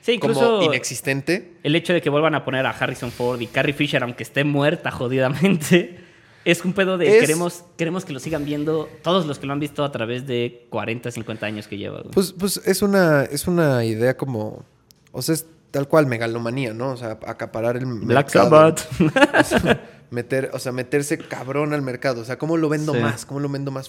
Sí, como inexistente. el hecho de que vuelvan a poner a Harrison Ford y Carrie Fisher, aunque esté muerta jodidamente, es un pedo de Es- queremos, queremos que lo sigan viendo todos los que lo han visto a través de 40, 50 años que lleva. Pues, pues es una, es una idea como. O sea, es tal cual megalomanía, ¿no? O sea, acaparar el Black mercado. Sabbath. Meter, o sea, meterse cabrón al mercado. O sea, ¿cómo lo vendo Sí. más? ¿Cómo lo vendo más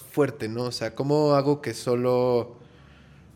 fuerte, no? O sea, ¿cómo hago que solo.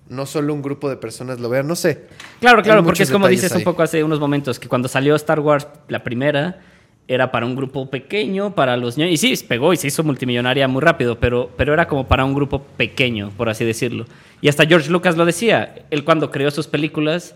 No solo un grupo de personas lo vean? No sé. Claro, claro, porque es como dices ahí. un poco hace unos momentos, que cuando salió Star Wars la primera, era para un grupo pequeño, para los niños. Y sí, pegó y se hizo multimillonaria muy rápido, pero, pero era como para un grupo pequeño, por así decirlo. Y hasta George Lucas lo decía. Él cuando creó sus películas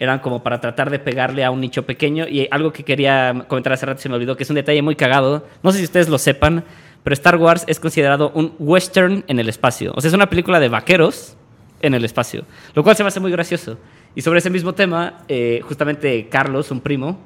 eran como para tratar de pegarle a un nicho pequeño. Y algo que quería comentar hace rato se me olvidó, que es un detalle muy cagado. No sé si ustedes lo sepan, pero Star Wars es considerado un western en el espacio. O sea, es una película de vaqueros en el espacio, lo cual se me hace muy gracioso. Y sobre ese mismo tema, eh, justamente Carlos, un primo,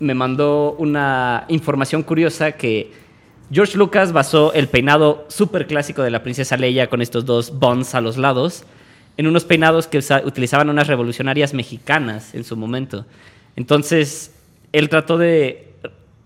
me mandó una información curiosa que George Lucas basó el peinado súper clásico de la princesa Leia con estos dos buns a los lados en unos peinados que utilizaban unas revolucionarias mexicanas en su momento. Entonces, él trató de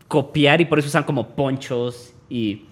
copiar y por eso usan como ponchos y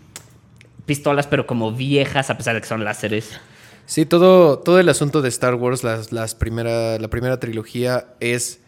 pistolas, pero como viejas, a pesar de que son láseres. Sí, todo, todo el asunto de Star Wars, las, las primera, la primera trilogía es.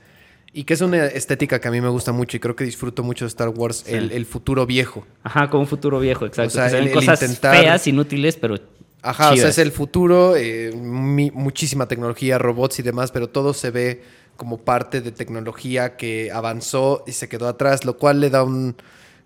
Y que es una estética que a mí me gusta mucho y creo que disfruto mucho de Star Wars, Sí. el, el futuro viejo. Ajá, como un futuro viejo, exacto. O sea, que el- cosas intentar- feas, inútiles, pero Ajá, o sea, chidas. es el futuro, eh, mi- muchísima tecnología, robots y demás, pero todo se ve como parte de tecnología que avanzó y se quedó atrás, lo cual le da un...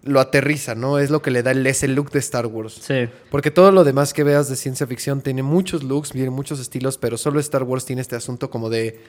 lo aterriza, ¿no? Es lo que le da el, ese look de Star Wars. Sí. Porque todo lo demás que veas de ciencia ficción tiene muchos looks, tiene muchos estilos, pero solo Star Wars tiene este asunto como de...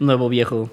Nuevo viejo.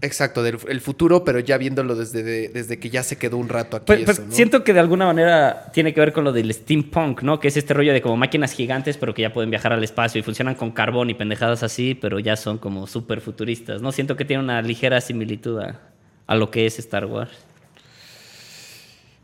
Exacto, del el futuro, pero ya viéndolo desde, de- desde que ya se quedó un rato aquí. Pues, pues, siento que de alguna manera tiene que ver con lo del steampunk, ¿no? Que es este rollo de como máquinas gigantes, pero que ya pueden viajar al espacio y funcionan con carbón y pendejadas así, pero ya son como súper futuristas, ¿no? Siento que tiene una ligera similitud a, a lo que es Star Wars.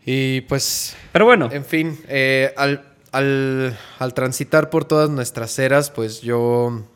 Y pues Pero bueno, En fin, eh, al, al- al transitar por todas nuestras eras, pues yo,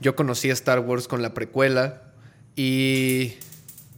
yo conocí a Star Wars con la precuela y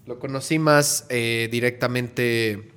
lo conocí más eh, directamente.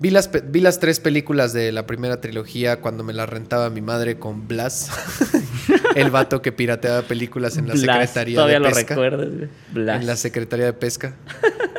Vi las, vi las tres películas de la primera trilogía cuando me las rentaba mi madre con Blas, el vato que pirateaba películas en la Blas, Secretaría todavía de lo Pesca. recuerdas. Blas. En la Secretaría de Pesca.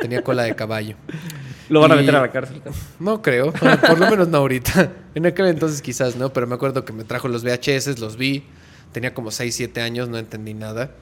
Tenía cola de caballo. Lo van a meter a la cárcel. No creo, por lo menos no ahorita. En aquel entonces quizás no, pero me acuerdo que me trajo los VHS, los vi. Tenía como 6, 7 años, no entendí nada.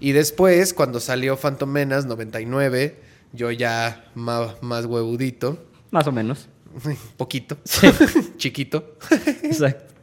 Y después, cuando salió Phantom Menace 99, yo ya ma- más huevudito, Más o menos. poquito, chiquito. Exacto.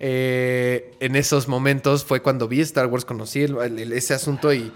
Eh, en esos momentos fue cuando vi Star Wars, conocí el- el- ese asunto y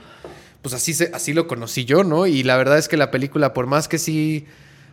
pues así, se, así lo conocí yo, ¿no? Y la verdad es que la película, por más que sí,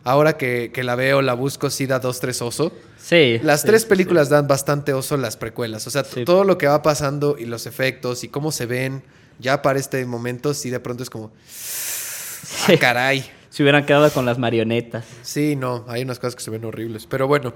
ahora que, que la veo, la busco, sí da dos, tres oso. Sí. Las sí, tres sí. películas dan bastante oso las precuelas. O sea, Sí. todo lo que va pasando y los efectos y cómo se ven, Ya para este momento, sí, de pronto es como, ah, caray. Se hubieran quedado con las marionetas. Sí, no, hay unas cosas que se ven horribles. Pero bueno,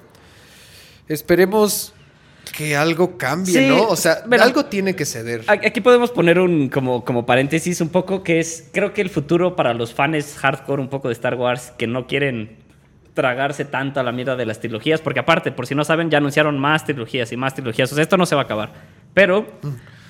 esperemos que algo cambie, Sí, ¿no? O sea, bueno. algo tiene que ceder. A- Aquí podemos poner un como, como paréntesis un poco que es, creo que el futuro para los fans hardcore un poco de Star Wars que no quieren tragarse tanto a la mierda de las trilogías, porque aparte, por si no saben, ya anunciaron más trilogías y más trilogías. O sea, esto no se va a acabar. Pero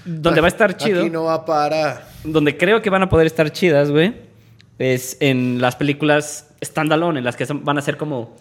donde va a estar chido, Aquí no va para. donde creo que van a poder estar chidas, güey, es en las películas standalone, en las que van a ser como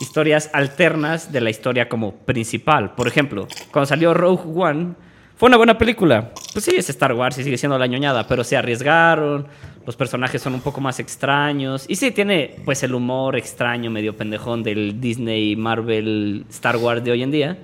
historias alternas de la historia como principal. Por ejemplo, cuando salió Rogue One, fue una buena película. Pues sí, es Star Wars y sigue siendo la ñoñada, pero se arriesgaron, los personajes son un poco más extraños. Y sí, tiene pues el humor extraño, medio pendejón del Disney, Marvel, Star Wars de hoy en día.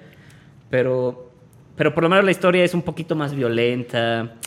Pero, pero por lo menos la historia es un poquito más violenta.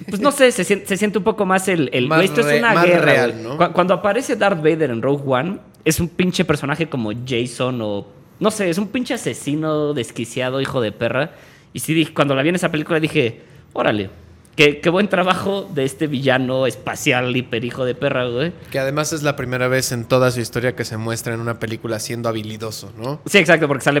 Pues no sé, se, sien- se siente un poco más el... el Más güey, esto re- es una guerra, Cuando aparece Darth Vader en Rogue One, es un pinche personaje como Jason o... No sé, es un pinche asesino desquiciado, hijo de perra. Y sí, dije- cuando la vi en esa película dije, órale, qué, qué buen trabajo de este villano espacial hiper hijo de perra, güey. Que además es la primera vez en toda su historia que se muestra en una película siendo habilidoso, ¿no? Sí, exacto, porque sale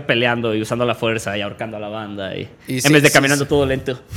peleando y usando la fuerza y ahorcando a la banda. Y, Y en sí, vez de sí, caminando sí. todo lento.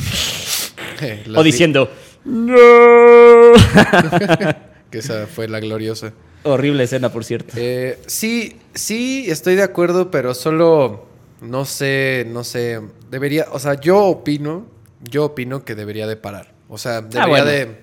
O di- diciendo, ¡No! Que esa fue la gloriosa. Horrible escena, por cierto. Eh, sí, sí, estoy de acuerdo, pero solo no sé, no sé. Debería, o sea, yo opino, yo opino que debería de parar. O sea, debería Ah, bueno. de,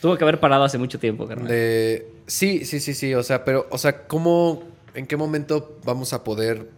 Tuvo que haber parado hace mucho tiempo, carnal. de. Sí, sí, sí, sí. O sea, pero, o sea, ¿cómo, en qué momento vamos a poder,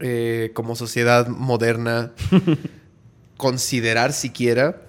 eh, como sociedad moderna, considerar siquiera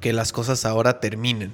que las cosas ahora terminen?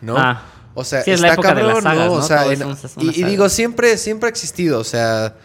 ¿No? Ah. O sea, Sí, es la está cabrón, sagas, ¿no? O sea, en- una y, digo, siempre, siempre ha existido. O sea,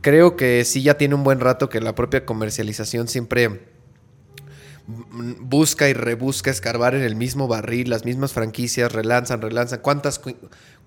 creo que sí ya tiene un buen rato que la propia comercialización siempre busca y rebusca escarbar en el mismo barril, las mismas franquicias, relanzan, relanzan. ¿Cuántas,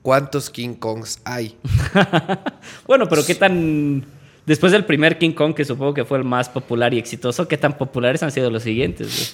¿Cuántos King Kongs hay? Bueno, pero qué tan. Después del primer King Kong, que supongo que fue el más popular y exitoso, ¿qué tan populares han sido los siguientes? güey?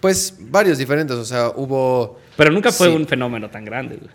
Pues varios diferentes. O sea, hubo... Pero nunca fue Sí. un fenómeno tan grande. güey.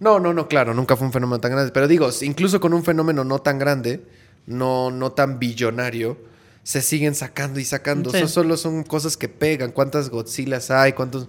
No, no, no, claro, nunca fue un fenómeno tan grande. Pero digo, incluso con un fenómeno no tan grande, no, no tan billonario, se siguen sacando y sacando. Sí. Eso solo son cosas que pegan. ¿Cuántas Godzillas hay? ¿Cuántos...?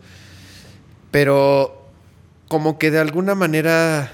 Pero como que de alguna manera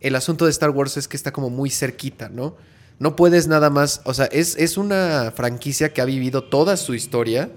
el asunto de Star Wars es que está como muy cerquita, ¿no? No puedes nada más... O sea, es, es una franquicia que ha vivido toda su historia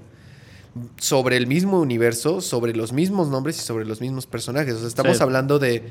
sobre el mismo universo, sobre los mismos nombres y sobre los mismos personajes. O sea, estamos Sí. hablando de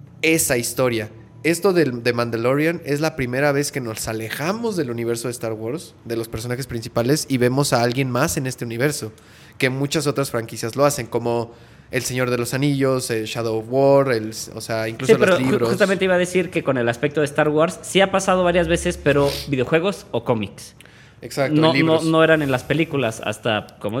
esa historia. Esto del- de Mandalorian es la primera vez que nos alejamos del universo de Star Wars, de los personajes principales, y vemos a alguien más en este universo, que muchas otras franquicias lo hacen, como El Señor de los Anillos, eh, Shadow of War, el, o sea, incluso Sí, pero los libros. justamente iba a decir que con el aspecto de Star Wars sí ha pasado varias veces, pero videojuegos o cómics. Exacto, No, no, libros. no eran en las películas hasta, como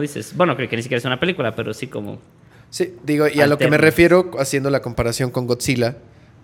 dices, bueno, creo que ni siquiera es una película, pero sí como... Sí, digo, y a lo que me refiero haciendo la comparación con Godzilla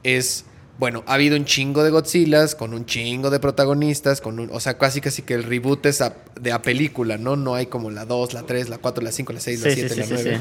es, bueno, ha habido un chingo de Godzillas con un chingo de protagonistas, con un, o sea, casi casi que el reboot es a- de a película, ¿no? No hay como la 2, la 3, la 4, la 5, la 6, la Sí, sí, 7, sí, la sí, 9. sí.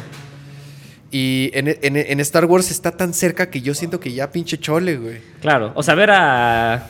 Y en, en- en Star Wars está tan cerca que yo siento que ya pinche chole, güey. Claro, o sea, ver a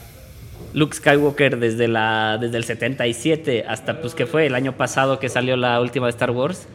Luke Skywalker desde, la, desde el 77 hasta, pues, que fue el año pasado que salió la última de Star Wars,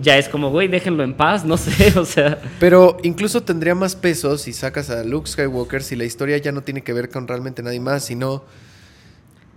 ya es como, güey, déjenlo en paz, no sé, o sea... Pero incluso tendría más peso si sacas a Luke Skywalker si la historia ya no tiene que ver con realmente nadie más, sino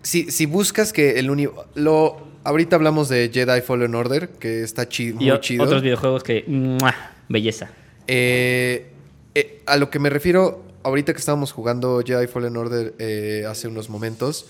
si, si buscas que el uni lo ahorita hablamos de Jedi Fallen Order, que está chi- muy Y chido. otros videojuegos que... ¡mua! Belleza. Eh, eh, a lo que me refiero, ahorita que estábamos jugando Jedi Fallen Order eh, hace unos momentos,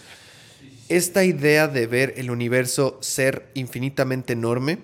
esta idea de ver el universo ser infinitamente enorme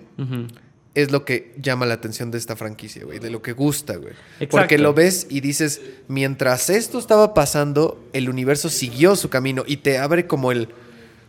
es lo que llama la atención de esta franquicia, güey, de lo que gusta, güey. Porque lo ves y dices, mientras esto estaba pasando, el universo siguió su camino y te abre como el...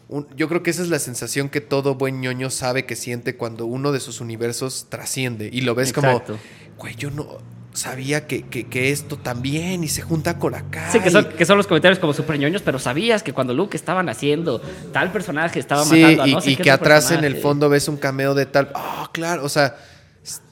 un- yo creo que esa es la sensación que todo buen ñoño sabe que siente cuando uno de sus universos trasciende y lo ves Exacto. como, güey, yo no... sabía que, que- que esto también y se junta con acá. Sí, que son, y- que son los comentarios como super ñoños, pero sabías que cuando Luke estaban haciendo tal personaje estaba Sí, matando a y, sé y qué que atrás en el fondo ves un cameo de tal. Ah, claro, o sea,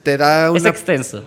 te da Es una. extenso.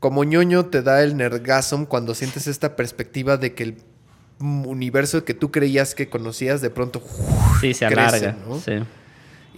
Como ñoño, te da el nergasm cuando sientes esta perspectiva de que el universo que tú creías que conocías de pronto. Sí, se crece, alarga. ¿no? sí.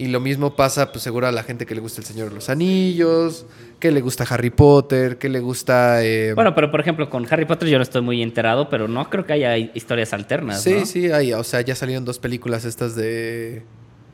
Y lo mismo pasa, pues seguro a la gente que le gusta El Señor de los Anillos, que le gusta Harry Potter, que le gusta. eh, Bueno, pero por ejemplo, con Harry Potter yo no estoy muy enterado, pero no creo que haya historias alternas. Sí, ¿no? sí, hay, o sea, ya salieron dos películas estas de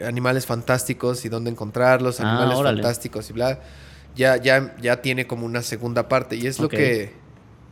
animales fantásticos y dónde encontrarlos, Ah, animales órale. fantásticos y bla. Ya, ya, ya tiene como una segunda parte y es lo que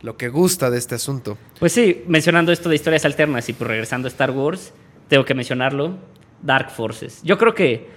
lo que gusta de este asunto. Pues sí, mencionando esto de historias alternas y pues regresando a Star Wars, tengo que mencionarlo, Dark Forces. Yo creo que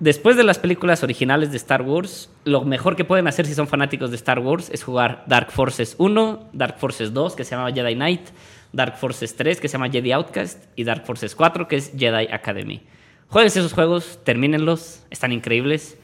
después de las películas originales de Star Wars, lo mejor que pueden hacer si son fanáticos de Star Wars es jugar Dark Forces 1, Dark Forces 2, que se llama Jedi Knight, Dark Forces 3, que se llama Jedi Outcast, y Dark Forces 4, que es Jedi Academy. Jueguense esos juegos, termínenlos, están increíbles.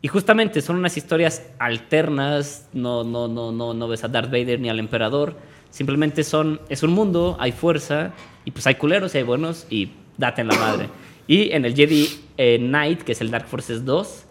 Y justamente son unas historias alternas, no, no, no, no, no ves a Darth Vader ni al emperador, simplemente son, es un mundo, hay fuerza, y pues hay culeros y hay buenos, y date en la madre. Y en el Jedi eh, Knight, que es el Dark Forces 2,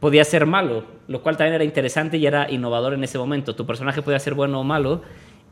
podía ser malo, lo cual también era interesante y era innovador en ese momento. Tu personaje podía ser bueno o malo,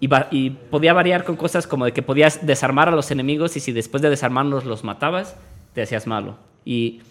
y, y podía variar con cosas como de que podías desarmar a los enemigos y si después de desarmarlos los matabas, te hacías malo. Y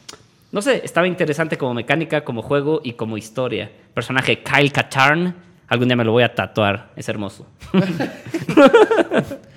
no sé, estaba interesante como mecánica, como juego y como historia. Personaje Kyle Katarn, algún día me lo voy a tatuar, es hermoso.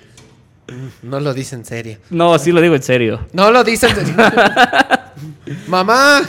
No lo dicen serio. No, sí lo digo en serio. No lo dicen serio. Mamá.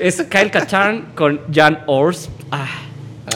Es Kyle Katarn con Jan Ors. Ah,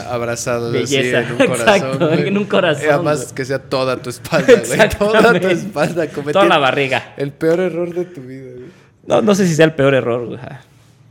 Abrazado Belleza. en un corazón. Exacto, en un corazón, además güey. que sea toda tu espalda, güey. Toda tu espalda. toda la barriga. El peor error de tu vida, güey. No, no sé si sea el peor error, güey. Ah.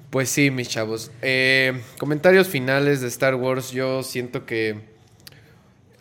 Pues sí, mis chavos. Eh, comentarios finales de Star Wars. Yo siento que.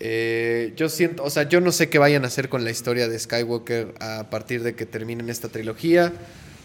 Eh, yo siento. O sea, yo no sé qué vayan a hacer con la historia de Skywalker a partir de que terminen esta trilogía.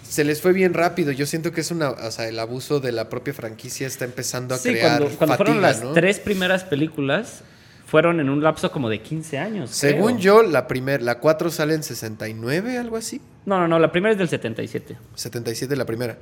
Se les fue bien rápido. Yo siento que es una. O sea, el abuso de la propia franquicia está empezando a Sí, crear. cuando, cuando fueron fatiga, las ¿no? tres primeras películas, fueron en un lapso como de 15 años. Según creo. yo, la primer, la 4 sale en 69, algo así. No, no, no, la primera es del 77. 77 la primera.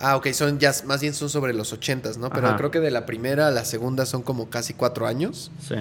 Ah, ok, son ya, más bien son sobre los 80, ¿no? Pero Ajá. creo que de la primera a la segunda son como casi cuatro años. Sí.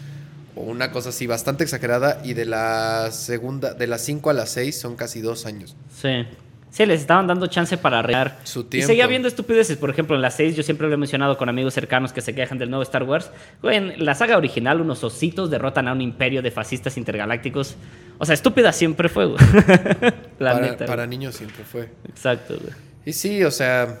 O una cosa así, bastante exagerada. Y de la segunda, de las 5 a las 6 son casi dos años. Sí. Sí, les estaban dando chance para arreglar. Su Y tiempo. seguía viendo estupideces. Por ejemplo, en las 6 yo siempre lo he mencionado con amigos cercanos que se quejan del nuevo Star Wars. En la saga original unos ositos derrotan a un imperio de fascistas intergalácticos. O sea, estúpida siempre fue, güey. La para, neta. para güey. niños siempre fue. Exacto, güey. Y sí, o sea,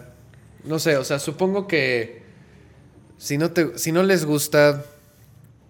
no sé, o sea, supongo que si no, te, si no les gusta,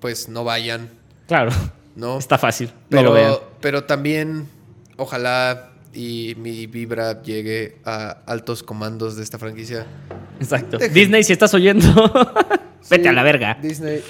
pues no vayan, Claro. ¿no? Está fácil. no lo vean. Pero, pero también, ojalá y mi vibra llegue a altos comandos de esta franquicia. Exacto. Deja- Disney, si estás oyendo, vete a la verga. Disney,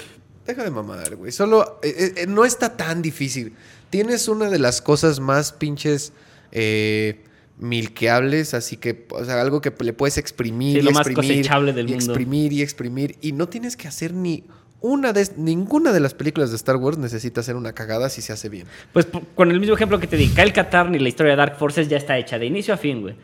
deja de mamar, güey. Solo, eh, eh, no está tan difícil. Tienes una de las cosas más pinches eh, milqueables, así que, o sea, algo que le puedes exprimir Sí, y lo más cosechable del y mundo. exprimir y exprimir y no tienes que hacer ni una de ninguna de las películas de Star Wars necesita hacer una cagada si se hace bien. Pues con el mismo ejemplo que te di, Kyle Katarn y la historia de Dark Forces ya está hecha de inicio a fin, güey.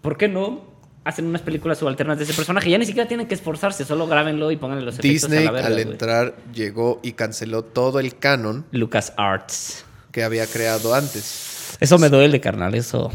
¿Por qué no hacen unas películas subalternas de ese personaje? Ya ni siquiera tienen que esforzarse, solo grábenlo y pónganle los efectos Disney a la verga, al güey. entrar llegó y canceló todo el canon Lucas Arts. que había creado antes. Eso me duele, carnal, eso.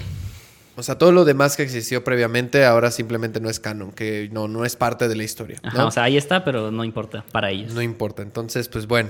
O sea, todo lo demás que existió previamente ahora simplemente no es canon, que no, no es parte de la historia. Ajá, o sea, ahí está, pero no importa para ellos. No importa. Entonces, pues bueno.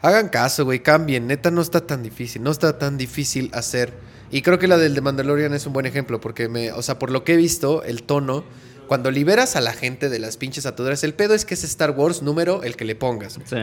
Hagan caso, güey, cambien. Neta, no está tan difícil. No está tan difícil hacer. Y creo que la del de Mandalorian es un buen ejemplo, porque me, o sea, por lo que he visto, el tono, cuando liberas a la gente de las pinches aturas, el pedo es que es Star Wars número el que le pongas. Sí.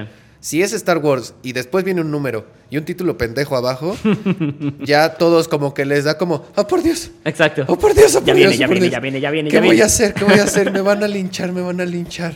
Si es Star Wars y después viene un número y un título pendejo abajo, ya todos como que les da como, oh por Dios, Exacto. oh por Dios, oh por Ya Dios, viene, ya oh, por viene, Dios. ya viene, ya viene, ¿Qué ya voy viene? a hacer? ¿Qué voy a hacer? Me van a linchar, me van a linchar.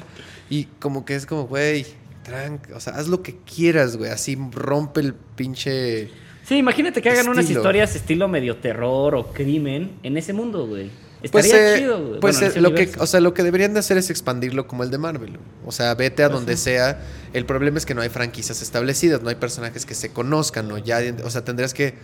Y como que es como, güey, tranca, o sea, haz lo que quieras, güey, así rompe el pinche... Sí, imagínate que hagan unas historias estilo medio terror o crimen en ese mundo, güey. Pues, Estaría eh, chido, güey. pues Bueno, eh, lo que, o sea, lo que deberían de hacer es expandirlo como el de Marvel. O sea, vete a donde sea. El problema es que no hay franquicias establecidas, no hay personajes que se conozcan, o ya, o sea, tendrías que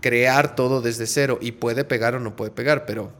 crear todo desde cero y puede pegar o no puede pegar, pero,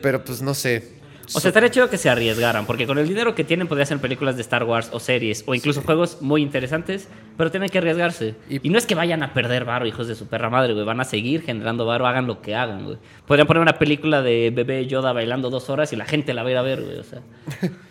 pero pues no sé. O sea, estaría chido que se arriesgaran, porque con el dinero que tienen podrían hacer películas de Star Wars o series, o incluso juegos muy interesantes, pero tienen que arriesgarse. Y- Y, no es que vayan a perder varo, hijos de su perra madre, güey. Van a seguir generando varo, hagan lo que hagan, güey. Podrían poner una película de bebé Yoda bailando dos horas y la gente la va a ir a ver, güey. O sea,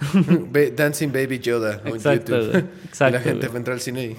Dancing Baby Yoda en Exacto, YouTube. güey. y Exacto, la gente va a entrar al cine y...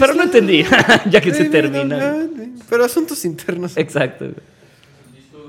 Pero no entendí, ya que se termina. Pero asuntos internos. Exacto, güey.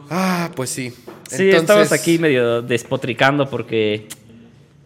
Ah, pues sí. Sí, estamos aquí medio despotricando porque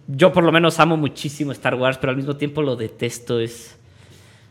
yo por lo menos amo muchísimo Star Wars, pero al mismo tiempo lo detesto. Es...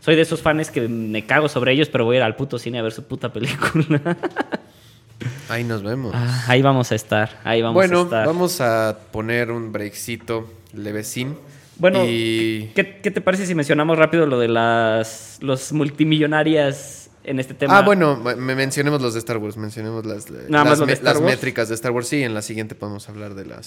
Soy de esos fans que me cago sobre ellos, pero voy a ir al puto cine a ver su puta película. Ahí nos vemos. Ah, ahí vamos a estar, ahí vamos a bueno, estar. vamos a poner un breakcito levecín. Bueno, y... ¿qué, qué te parece si mencionamos rápido lo de las los multimillonarias en este tema? Ah, bueno, me mencionemos los de Star Wars, mencionemos las, Nada las, me- métricas de Star Wars. Sí, en la siguiente podemos hablar de las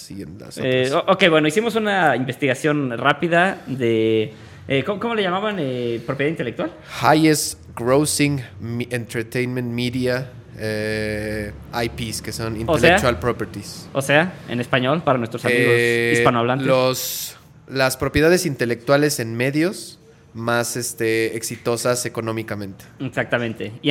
siguientes. Eh, ok, bueno, hicimos una investigación rápida de... eh, ¿cómo, cómo le llamaban? Eh, ¿Propiedad intelectual? Highest grossing me- entertainment media eh, IPs, que son O sea, intellectual properties. O sea, en español, para nuestros amigos Eh, hispanohablantes. Los, las propiedades intelectuales en medios más este, exitosas económicamente. Exactamente. Y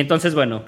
entonces, bueno.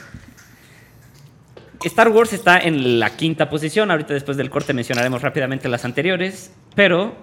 Star Wars está en la quinta posición. Ahorita después del corte mencionaremos rápidamente las anteriores. Pero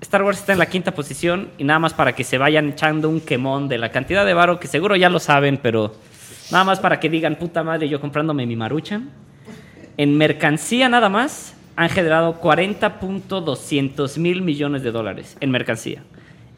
Star Wars está en la quinta posición. Y nada más para que se vayan echando un quemón de la cantidad de varo, que seguro ya lo saben, pero nada más para que digan, puta madre, yo comprándome mi maruchan. En mercancía nada más han generado 40.200 mil millones de dólares en mercancía.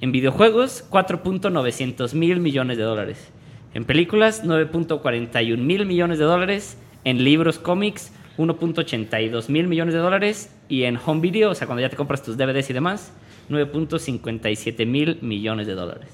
En videojuegos, 4.900 mil millones de dólares. En películas, 9.41 mil millones de dólares. En libros, cómics, 1.82 mil millones de dólares. Y en home video, o sea, cuando ya te compras tus DVDs y demás, 9.57 mil millones de dólares.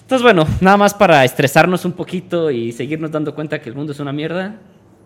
Entonces, bueno, nada más para estresarnos un poquito y seguirnos dando cuenta que el mundo es una mierda.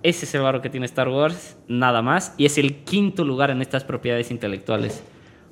Ese es el barro que tiene Star Wars, nada más. Y es el quinto lugar en estas propiedades intelectuales.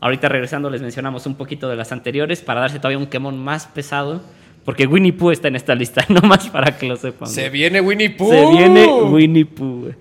Ahorita regresando les mencionamos un poquito de las anteriores para darse todavía un quemón más pesado. Porque Winnie Pooh está en esta lista, nomás para que lo sepan. Se viene Winnie Pooh. Se viene Winnie Pooh.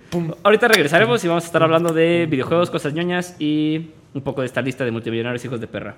Ahorita regresaremos y vamos a estar hablando de videojuegos, cosas ñoñas y un poco de esta lista de multimillonarios hijos de perra.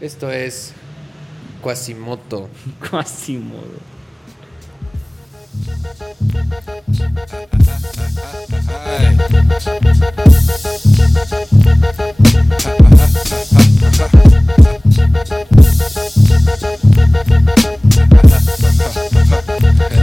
Esto es Quasimoto. Quasimodo. Hey,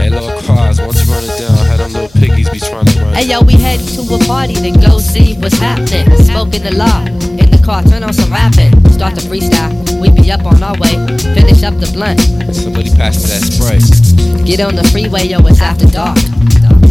little cars, what's you gonna? Little piggies be trying to run. Hey yo, we heading to a party to go see what's happening. Smoking the law in the car, turn on some rapping. Start to freestyle, we be up on our way. Finish up the blunt, Somebody pass me that spray. get on the freeway, yo, it's after dark.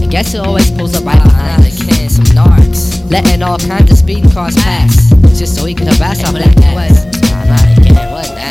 And guess who always pulls up right behind the can? Some narcs. Letting all kinds of speeding cars pass, just so he can harass our black ass.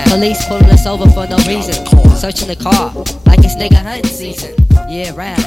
Police pulling us over for no reason. Searching the car like it's nigga hunting season. Yeah, round.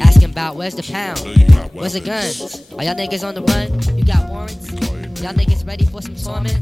Asking about where's the pound? Where's the guns? Are y'all niggas on the run? You got warrants? Y'all niggas ready for some storming?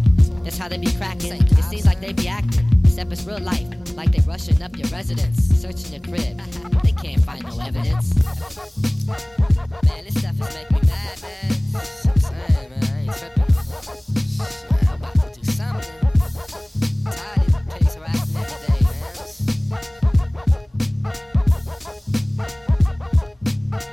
That's how they be cracking. It seems like they be acting. Except it's real life, like they rushing up your residence, searching your crib. They can't find no evidence. Man, this stuff is making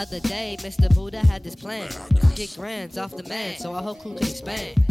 other day, Mr. Buddha had this plan. Get grands off the man, so our whole crew can expand.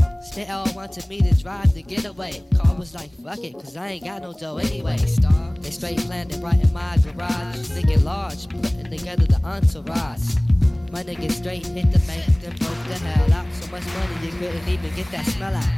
All wanted me to drive the getaway. Car was like, fuck it, cause I ain't got no dough anyway. They straight planned it right in my garage. Thinking large, putting together the entourage. My nigga straight hit the bank, then broke the hell out. So much money you couldn't even get that smell out.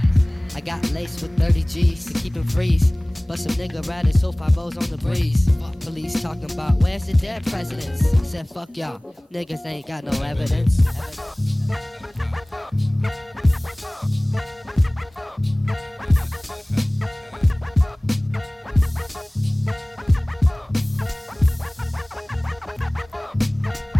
I got laced with 30 G's to keep him freeze. But some nigga riding so five O's on the breeze. Fuck police talking about where's the dead presidents. Said fuck y'all, niggas ain't got no evidence. Hey,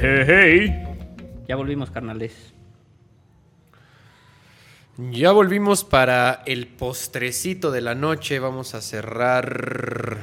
hey, hey. Ya volvimos, carnales. Ya volvimos para el postrecito de la noche. Vamos a cerrar.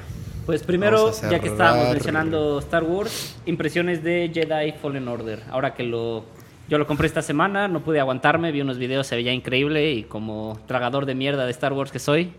Pues primero, ya que estábamos mencionando Star Wars, impresiones de Jedi Fallen Order. Ahora que lo yo lo compré esta semana, no pude aguantarme, vi unos videos, se veía increíble y como tragador de mierda de Star Wars que soy,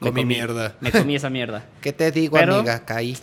me Comí mierda. Me comí esa mierda. ¿Qué te digo, Pero- amiga? Caí.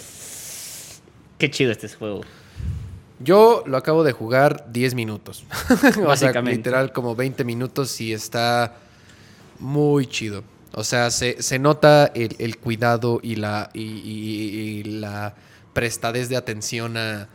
Qué chido este juego. Yo lo acabo de jugar 10 minutos. o sea, literal como 20 minutos y está muy chido. O sea, se, se nota el, el cuidado y la, y, y- y la prestadez de atención a,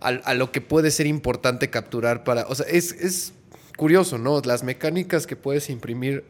a, a lo que puede ser importante capturar para... O sea, es, es curioso, ¿no? Las mecánicas que puedes imprimir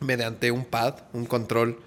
mediante un pad, un control,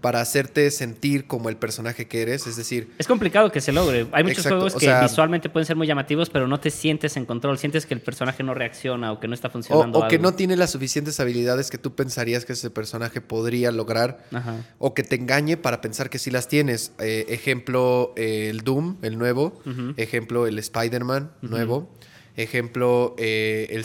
para hacerte sentir como el personaje que eres. Es decir, Es complicado que se logre. Hay muchos Exacto, juegos o que sea- visualmente pueden ser muy llamativos, pero no te sientes en control. Sientes que el personaje no reacciona o que no está funcionando. o que algo. no tiene las suficientes habilidades que tú pensarías que ese personaje podría lograr. Ajá. O que te engañe para pensar que sí las tienes. Eh, ejemplo, eh, el Doom, el nuevo. Ejemplo, el Spider-Man, nuevo. Ejemplo, eh, el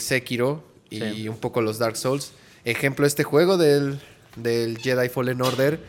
Sekiro y Sí. un poco los Dark Souls. Ejemplo, este juego del, del Jedi Fallen Order.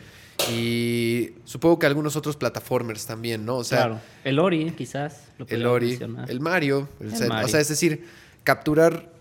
Y supongo que algunos otros plataformers también, ¿no? O sea, claro. El Ori, quizás. lo el Ori, mencionar. el Mario, el El Zelda. Mario. O sea, es decir, capturar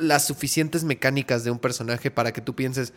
las suficientes mecánicas de un personaje para que tú pienses,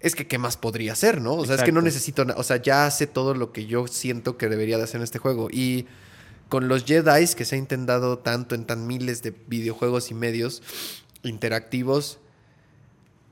es que qué más podría hacer, ¿no? O sea, es que no necesito, o sea, ya hace todo lo que yo siento que debería de hacer en este juego. Y con los Jedi que se ha intentado tanto en tan miles de videojuegos y medios interactivos,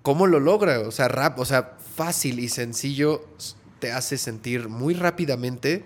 ¿cómo lo logra? O sea, rap, o sea, fácil y sencillo te hace sentir muy rápidamente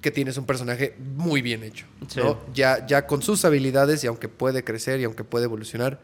que tienes un personaje muy bien hecho. Sí. ¿no? Ya, ya con sus habilidades y aunque puede crecer y aunque puede evolucionar,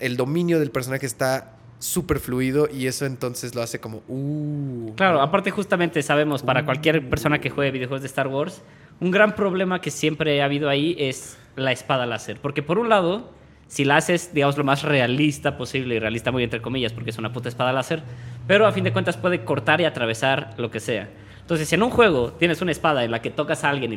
el dominio del personaje está súper fluido y eso entonces lo hace como, uh. Claro, aparte justamente sabemos, para cualquier persona que juegue videojuegos de Star Wars, un gran problema que siempre ha habido ahí es la espada láser. Porque por un lado, si la haces, digamos, lo más realista posible, y realista muy entre comillas, porque es una puta espada láser, pero a fin de cuentas puede cortar y atravesar lo que sea. Entonces, si en un juego tienes una espada en la que tocas a alguien y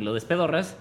lo despedorras,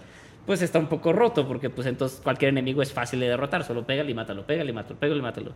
pues está un poco roto, porque pues entonces cualquier enemigo es fácil de derrotar, solo pégale y mátalo, pégale y mátalo, pégale y mátalo.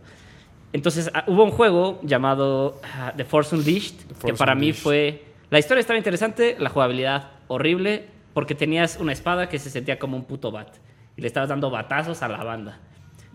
Entonces, ah, hubo un juego llamado ah, The Force Unleashed, que Force para mí fue... La historia estaba interesante, la jugabilidad horrible, porque tenías una espada que se sentía como un puto bat. Y le estabas dando batazos a la banda.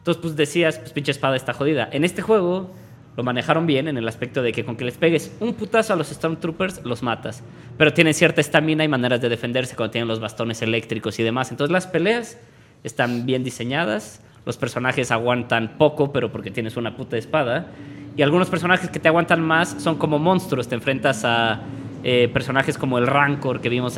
Entonces, pues decías, pues pinche espada está jodida. En este juego lo manejaron bien en el aspecto de que con que les pegues un putazo a los Stormtroopers, los matas. Pero tienen cierta estamina y maneras de defenderse cuando tienen los bastones eléctricos y demás. Entonces, las peleas están bien diseñadas. Los personajes aguantan poco, pero porque tienes una puta espada. Y algunos personajes que te aguantan más son como monstruos. Te enfrentas a eh, personajes como el Rancor que vimos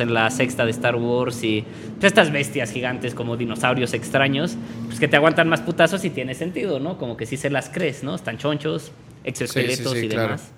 en la sexta de Star Wars y pues, estas bestias gigantes como dinosaurios extraños, pues que te aguantan más putazos y tiene sentido, ¿no? Como que sí se las crees, ¿no? Están chonchos, exoesqueletos sí, y claro. demás.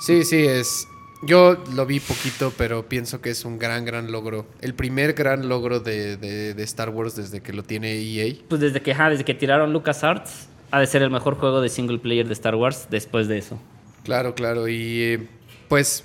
Sí, sí, es. Yo lo vi poquito, pero pienso que es un gran, gran logro. El primer gran logro de, de- de Star Wars desde que lo tiene EA. Pues desde que, ajá, desde que tiraron LucasArts, ha de ser el mejor juego de single player de Star Wars después de eso. Claro, claro. Y eh, pues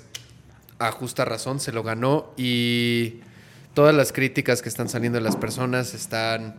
a justa razón se lo ganó. Y todas las críticas que están saliendo de las personas están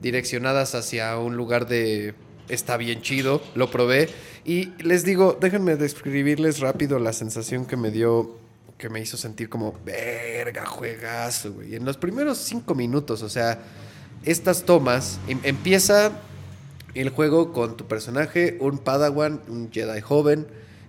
direccionadas hacia un lugar de está bien chido, lo probé. Y les digo, déjenme describirles rápido la sensación que me dio, que me hizo sentir como, verga, juegazo, güey. En los primeros cinco minutos, o sea, estas tomas, em- empieza el juego con tu personaje, un Padawan, un Jedi joven,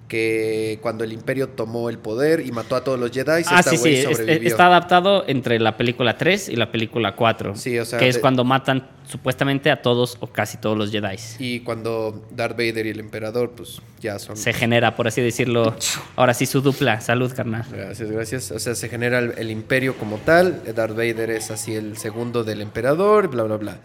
que cuando el Imperio tomó el poder y mató a todos los Jedi, Ah, este sí, sí, sobrevivió. está adaptado entre la película 3 y la película 4. Sí, o sea, que es de- cuando matan supuestamente a todos o casi todos los Jedi. Y cuando Darth Vader y el Emperador, pues ya son... Se genera, por así decirlo, ahora sí su dupla. Salud, carnal. Gracias, gracias. O sea, se genera el, el imperio como tal. Darth Vader es así el segundo del emperador, bla, bla, bla.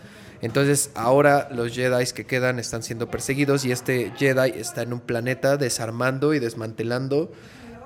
Entonces, ahora los Jedi que quedan están siendo perseguidos y este Jedi está en un planeta desarmando y desmantelando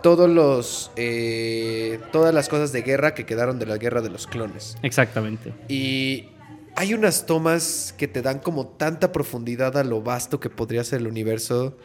todos los, eh, todas las cosas de guerra que quedaron de la guerra de los clones. Exactamente. Y hay unas tomas que te dan como tanta profundidad a lo vasto que podría ser el universo.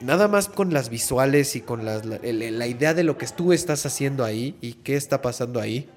Nada más con las visuales y con las- la, la idea de lo que tú estás haciendo ahí y qué está pasando ahí.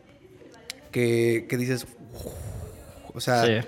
que, que dices, o sea, Sí.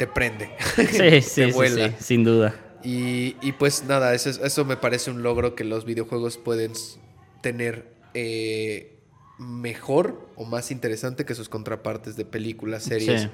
Te prende. Sí, sí, vuela. sí, sin duda. Y, y pues nada, eso, es- eso me parece un logro que los videojuegos pueden tener eh, mejor o más interesante que sus contrapartes de películas, series. Sí.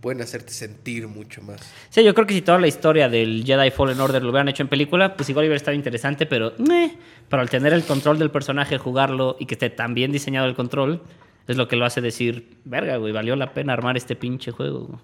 Pueden hacerte sentir mucho más. Sí, yo creo que si toda la historia del Jedi Fallen Order lo hubieran hecho en película, pues igual hubiera estado interesante, pero meh. pero al tener el control del personaje, jugarlo y que esté tan bien diseñado el control, es lo que lo hace decir, verga, güey, valió la pena armar este pinche juego. güey".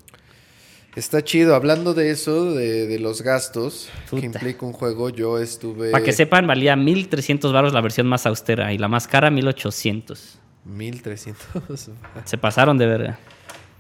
Está chido. Hablando de eso, de, de los gastos Puta. que implica un juego, yo estuve... Para que sepan, valía 1300 baros la versión más austera y la más cara 1800. 1300. Se pasaron de verga.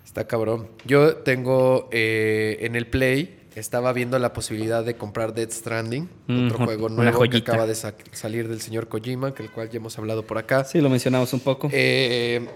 Está cabrón. Yo tengo eh, en el Play, estaba viendo la posibilidad de comprar Dead Stranding, Mm, otro juego nuevo que acaba de sa- salir del señor Kojima, que el cual ya hemos hablado por acá. Sí, lo mencionamos un poco. Eh,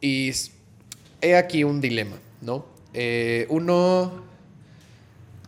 y he aquí un dilema, ¿no? Eh, uno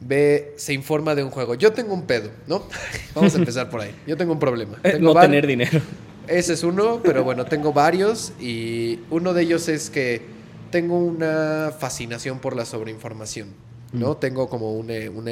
ve, se informa de un juego. Yo tengo un pedo, ¿no? Vamos a empezar por ahí. Yo tengo un problema. Eh, Tengo no tener dinero. ese es uno, pero bueno, tengo varios y uno de ellos es que tengo una fascinación por la sobreinformación, ¿no? Tengo como un, eh, un,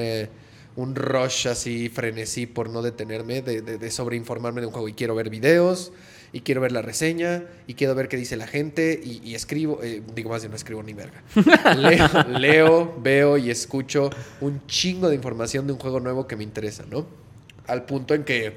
un rush así, frenesí por no detenerme de, de- de sobreinformarme de un juego y quiero ver videos y quiero ver la reseña y quiero ver qué dice la gente y, y escribo, eh, digo más, yo no escribo ni verga. Leo, leo, veo y escucho un chingo de información de un juego nuevo que me interesa, ¿no? Al punto en que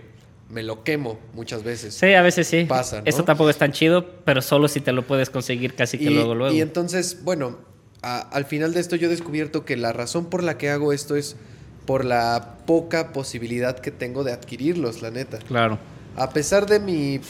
me lo quemo muchas veces. Sí, a veces sí. Pasa, ¿no? Eso tampoco es tan chido, pero solo si te lo puedes conseguir casi que y, luego, luego. y entonces, bueno, a- al final de esto yo he descubierto que la razón por la que hago esto es por la poca posibilidad que tengo de adquirirlos, la neta. Claro. A pesar de mi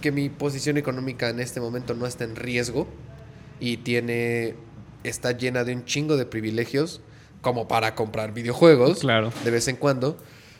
que mi posición económica en este momento no está en riesgo y tiene está llena de un chingo de privilegios como para comprar videojuegos Claro. de vez en cuando,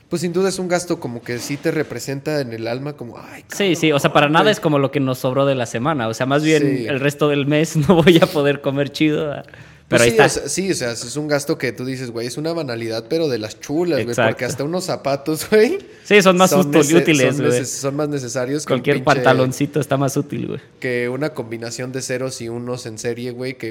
pues sin duda es un gasto como que sí te representa en el alma como ay, Sí, sí, o sea, para nada es como lo que nos sobró de la semana. O sea, más bien Sí. el resto del mes no voy a poder comer chido. Pero Pues ahí sí, está. o sea, sí, o sea, es un gasto que tú dices, güey, es una banalidad, pero de las chulas, güey, porque hasta unos zapatos, güey. Sí, son más útiles, son, güey. son más necesarios que Cualquier pantaloncito está más útil, güey. que una combinación de ceros y unos en serie, güey, que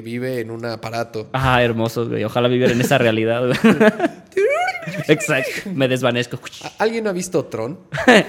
vive en un aparato. Ah, hermosos, güey. Ojalá vivir en esa realidad, güey. Exacto. Me desvanezco. ¿A- ¿Alguien ha visto Tron?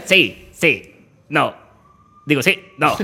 sí, sí. No. Digo, sí, no.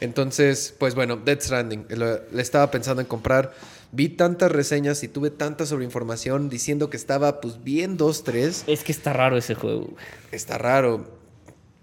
Entonces, pues bueno, Dead Stranding, lo- le estaba pensando en comprar. Vi tantas reseñas y tuve tanta sobreinformación diciendo que estaba, pues, bien dos, tres. es que está raro ese juego. Está raro.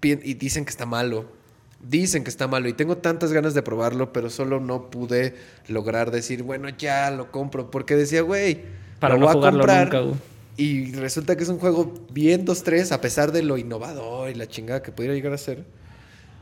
Y dicen que está malo. Dicen que está malo. Y tengo tantas ganas de probarlo, pero solo no pude lograr decir, bueno, ya lo compro. Porque decía, güey, Para lo no voy a jugarlo comprar. nunca. Y resulta que es un juego bien 2-3, a pesar de lo innovador y la chingada que pudiera llegar a ser.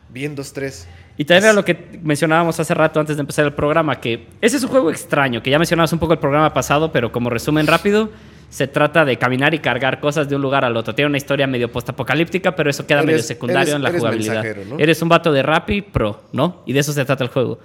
Bien 2-3. Y también era lo que mencionábamos hace rato antes de empezar el programa, que ese es un juego extraño, que ya mencionabas un poco el programa pasado, pero como resumen rápido, se trata de caminar y cargar cosas de un lugar al otro. Tiene una historia medio postapocalíptica, pero eso queda Eres- medio secundario eres- en la eres jugabilidad. ¿no? Eres un vato de Rappi Pro, ¿no? Y de eso se trata el juego.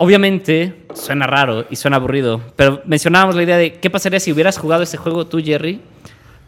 Obviamente suena raro y suena aburrido, pero mencionábamos la idea de qué pasaría si hubieras jugado ese juego tú, Jerry,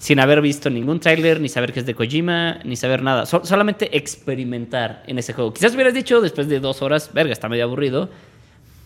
sin haber visto ningún tráiler, ni saber que es de Kojima, ni saber nada. Sol- solamente experimentar en ese juego. Quizás hubieras dicho después de dos horas, verga, está medio aburrido,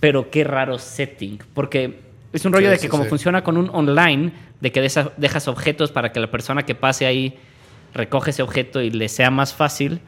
pero qué raro setting. Porque es un rollo Sí, de que sí, como sí. funciona con un online, de que dejas objetos para que la persona que pase ahí recoge ese objeto y le sea más fácil,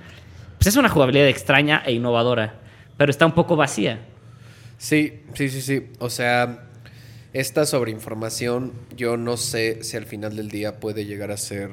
pues es una jugabilidad extraña e innovadora, pero está un poco vacía. Sí, sí, sí, sí. O sea, esta sobreinformación, yo no sé si al final del día puede llegar a ser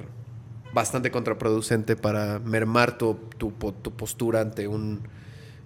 bastante contraproducente para mermar tu, tu, tu postura ante un,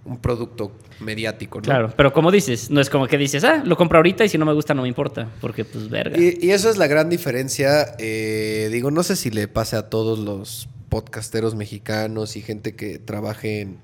un producto mediático, ¿no? Claro, pero como dices, no es como que dices, ah, lo compro ahorita y si no me gusta no me importa, porque pues verga. Y, y eso es la gran diferencia. eh, digo, no sé si le pase a todos los podcasteros mexicanos y gente que trabaje en,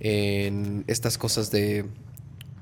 en estas cosas de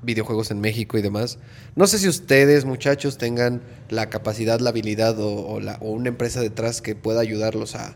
videojuegos en México y demás. No sé si ustedes, muchachos, tengan la capacidad, la habilidad o, o la- o una empresa detrás que pueda ayudarlos a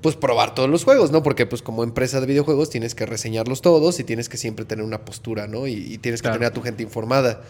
pues probar todos los juegos, ¿no? Porque pues como empresa de videojuegos tienes que reseñarlos todos y tienes que siempre tener una postura, ¿no? Y, y tienes que Claro. tener a tu gente informada.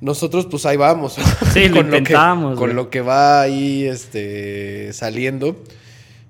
Nosotros pues ahí vamos. Sí, lo con lo que- Con güey. lo que va ahí este, saliendo.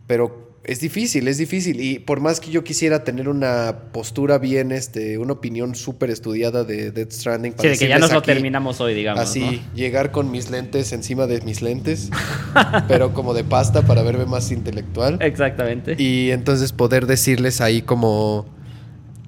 Pero Es difícil, es difícil. Y por más que yo quisiera tener una postura bien, este, una opinión súper estudiada de Death Stranding. Sí, de que ya nos lo terminamos hoy, digamos. Así, ¿no? llegar con mis lentes encima de mis lentes, pero como de pasta para verme más intelectual. Exactamente. Y entonces poder decirles ahí como...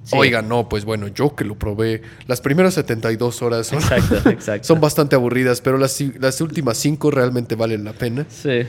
Sí. Oigan, no, pues bueno, yo que lo probé. Las primeras 72 horas son, Exacto, exacto. son bastante aburridas, pero las, las últimas 5 realmente valen la pena. Sí.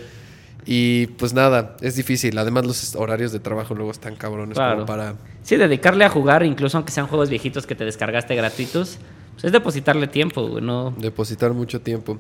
Y pues nada, es difícil. Además los horarios de trabajo luego están cabrones Claro. como para... Sí, dedicarle a jugar, incluso aunque sean juegos viejitos que te descargaste gratuitos, pues es depositarle tiempo, no... depositar mucho tiempo.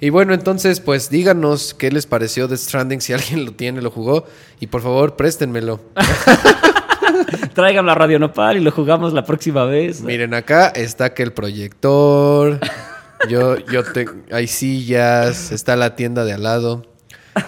Y bueno, entonces, pues díganos qué les pareció de Stranding, si alguien lo tiene, lo jugó. Y por favor, préstenmelo. Traigan la Radio Nopal y lo jugamos la próxima vez. Miren, acá está que el proyector. Yo, yo te, hay sillas, está la tienda de al lado.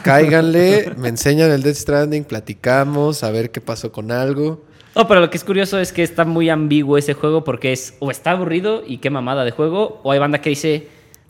Cáiganle, me enseñan el Death Stranding, platicamos, a ver qué pasó con algo. No, pero lo que es curioso es que está muy ambiguo ese juego porque es o está aburrido y qué mamada de juego, o hay banda que dice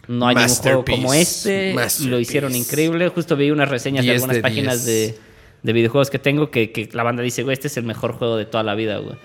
no hay ningún juego como este y lo hicieron increíble. Justo vi unas reseñas de 10 algunas de páginas 10. de, de videojuegos que tengo que, que la banda dice, güey, este es el mejor juego de toda la vida, güey.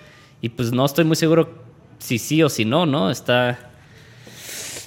Y pues no estoy muy seguro si sí o si no, ¿no? Está...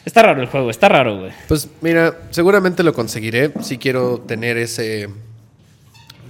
Está raro el juego, está raro, güey. Pues mira, seguramente lo conseguiré. Si quiero tener ese.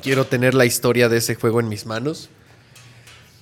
Quiero tener la historia de ese juego en mis manos.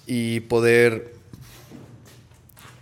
Y poder.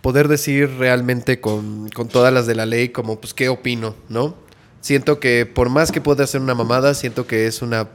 Poder decir realmente con, con todas las de la ley, como pues qué opino, ¿no? Siento que por más que pueda ser una mamada, siento que es una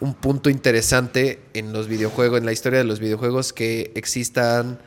un punto interesante en los videojuegos, en la historia de los videojuegos, que existan.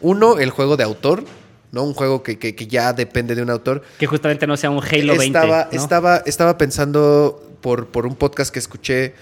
Uno, el juego de autor, ¿no? Un juego que, que- que ya depende de un autor. Que justamente no sea un Halo 20. Estaba, ¿no? estaba, estaba pensando por, por un podcast que escuché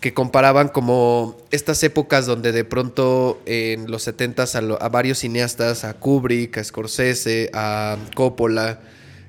que comparaban como estas épocas donde de pronto en los 70s a, lo- a varios cineastas, a Kubrick, a Scorsese, a Coppola,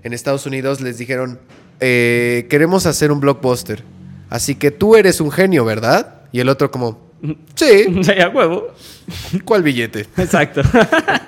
en Estados Unidos les dijeron, eh, queremos hacer un blockbuster, así que tú eres un genio, ¿verdad? Y el otro como, sí, Sí, a huevo. ¿cuál billete? Exacto.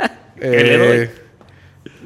Eh?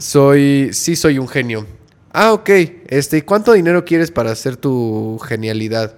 Soy, sí soy un genio. Ah, ok. Este, ¿y ¿cuánto dinero quieres para hacer tu genialidad?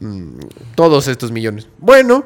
Mm, todos estos millones. Bueno,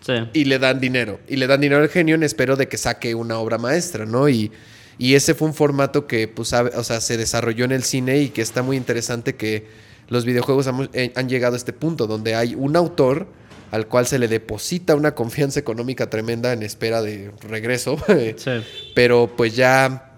Sí. y le dan dinero. Y le dan dinero al genio en espero de que saque una obra maestra, ¿no? Y, y ese fue un formato que, pues, sabe- o sea, se desarrolló en el cine y que está muy interesante que los videojuegos han, eh, han llegado a este punto donde hay un autor al cual se le deposita una confianza económica tremenda en espera de regreso. Sí. Pero pues ya,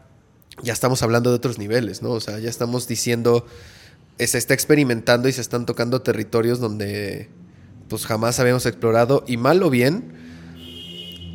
ya estamos hablando de otros niveles, ¿no? O sea, ya estamos diciendo, eh, se está experimentando y se están tocando territorios donde pues jamás habíamos explorado y mal o bien,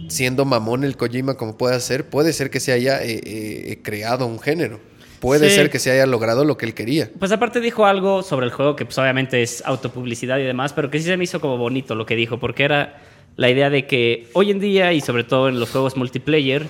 siendo mamón el Kojima como puede ser, puede ser que se haya eh, eh, creado un género. Puede Sí. ser que se haya logrado lo que él quería. Pues aparte dijo algo sobre el juego que pues obviamente es autopublicidad y demás, pero que sí se me hizo como bonito lo que dijo, porque era la idea de que hoy en día y sobre todo en los juegos multiplayer,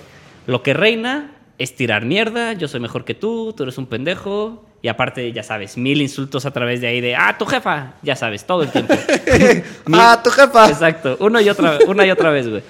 lo que reina es tirar mierda, yo soy mejor que tú, tú eres un pendejo, y aparte, ya sabes, mil insultos a través de ahí de, ah, tu jefa, ya sabes, todo el tiempo. ¡Ah, tu jefa! Exacto, una y otra, una y otra vez, güey.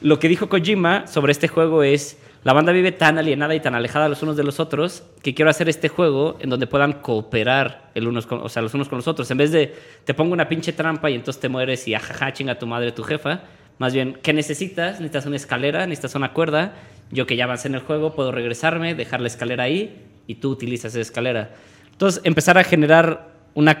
Lo que dijo Kojima sobre este juego es, la banda vive tan alienada y tan alejada los unos de los otros que quiero hacer este juego en donde puedan cooperar el unos con, o sea, los unos con los otros. En vez de te pongo una pinche trampa y entonces te mueres y ajaja, chinga tu madre, tu jefa. Más bien, ¿qué necesitas? Necesitas una escalera, necesitas una cuerda. Yo que ya avancé en el juego, puedo regresarme, dejar la escalera ahí y tú utilizas esa escalera. Entonces, empezar a generar una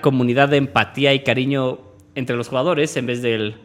comunidad de empatía y cariño entre los jugadores en vez del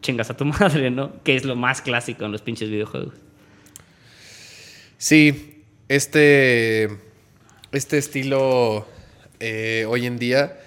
chingas a tu madre, ¿no? Que es lo más clásico en los pinches videojuegos. Sí, este, este estilo eh, hoy en día,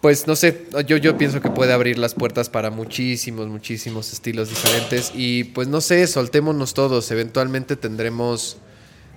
pues no sé, yo, yo pienso que puede abrir las puertas para muchísimos, muchísimos estilos diferentes y pues no sé, soltémonos todos, eventualmente tendremos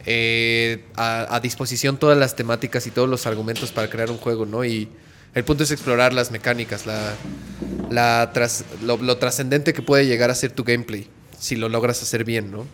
eh, a, a disposición todas las temáticas y todos los argumentos para crear un juego, ¿no? Y el punto es explorar las mecánicas, la, la tras- lo, lo trascendente que puede llegar a ser tu gameplay, si lo logras hacer bien, ¿no?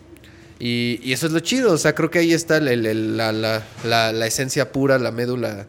Y, y eso es lo chido, o sea, creo que ahí está el- el- la- la- la esencia pura, la médula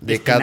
de cada...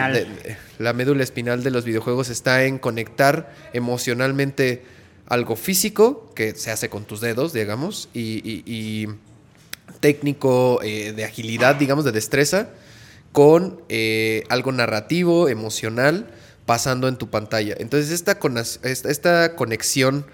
La médula espinal de los videojuegos está en conectar emocionalmente algo físico, que se hace con tus dedos, digamos, y, y- y técnico eh, de agilidad, digamos, de destreza, con eh, algo narrativo, emocional, pasando en tu pantalla. Entonces, esta, esta, esta conexión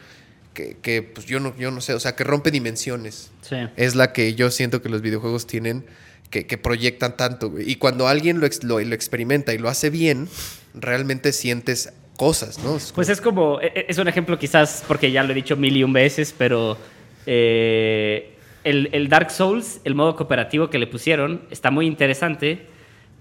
que, que, pues yo no, yo no sé, o sea, que rompe dimensiones, Sí. es la que yo siento que los videojuegos tienen, que, que proyectan tanto. güey. Y cuando alguien lo, lo, lo experimenta y lo hace bien, realmente sientes cosas, ¿no? Es Pues es como, e- e- es un ejemplo quizás, porque ya lo he dicho mil y un veces, pero eh, el, el Dark Souls, el modo cooperativo que le pusieron, está muy interesante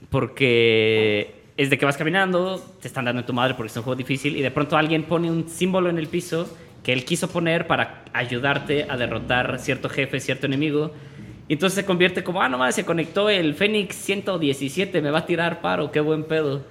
porque es de que vas caminando, te están dando en tu madre porque es un juego difícil y de pronto alguien pone un símbolo en el piso que él quiso poner para ayudarte a derrotar cierto jefe, cierto enemigo. Y entonces se convierte como, ah, no mames, se conectó el Fénix 117, me va a tirar paro, qué buen pedo.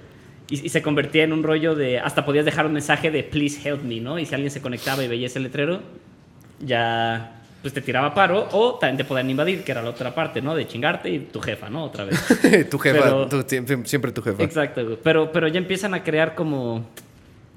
Y, y se convertía en un rollo de, hasta podías dejar un mensaje de please help me, ¿no? Y si alguien se conectaba y veía ese letrero, ya pues te tiraba paro o también te podían invadir, que era la otra parte, ¿no? De chingarte y tu jefa, ¿no? Otra vez. tu jefa, Pero- tú siempre, tu jefa. Exacto. Pero, pero ya empiezan a crear como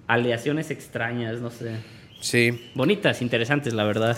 aleaciones extrañas, no sé. Sí. Bonitas, interesantes, la verdad.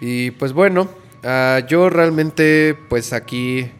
Y pues bueno, ah, yo realmente pues aquí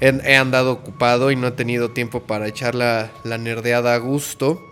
he, andado ocupado y no he tenido tiempo para echar la, nerdeada a gusto.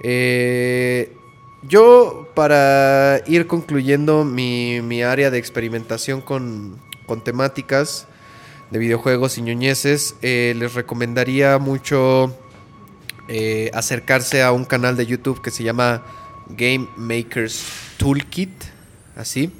Eh, yo para ir concluyendo mi, área de experimentación con, con temáticas de videojuegos y ñoñeces, eh, les recomendaría mucho eh, acercarse a un canal de YouTube que se llama Game Makers Toolkit, así.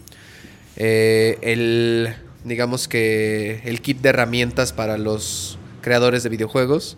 Eh, el, digamos que el kit de herramientas para los creadores de videojuegos.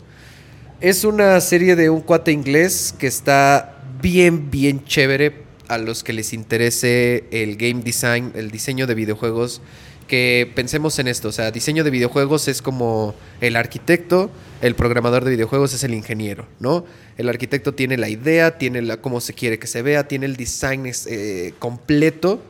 Es una serie de un cuate inglés que está bien, bien chévere a los que les interese el game design, el diseño de videojuegos. Que pensemos en esto, o sea, diseño de videojuegos es como el arquitecto, el programador de videojuegos es el ingeniero, ¿no? El arquitecto tiene la idea, tiene la, cómo se quiere que se vea, tiene el design eh, completo,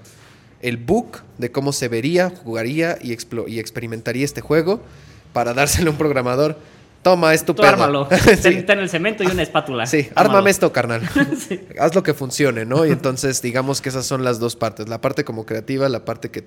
el book de cómo se vería, jugaría y, y experimentaría este juego para dárselo a un programador. Toma, es tu Tú ármalo. Sí. Ten el cemento y una espátula. Sí, ármame esto, carnal. Sí. Haz lo que funcione, ¿no? Y entonces, digamos que esas son las dos partes. La parte como creativa, la parte que,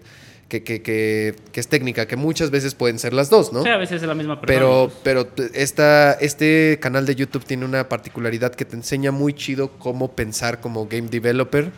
que, que, que- que es técnica, que muchas veces pueden ser las dos, ¿no? Sí, a veces es la misma persona. Pero, pero esta, este canal de YouTube tiene una particularidad que te enseña muy chido cómo pensar como game developer.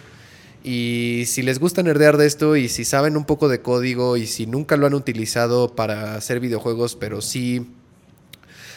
Y si les gusta nerdear de esto y si saben un poco de código y si nunca lo han utilizado para hacer videojuegos, pero sí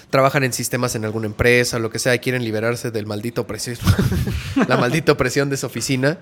trabajan en sistemas en alguna empresa lo que sea y quieren liberarse del maldito presión, la maldita presión de su oficina,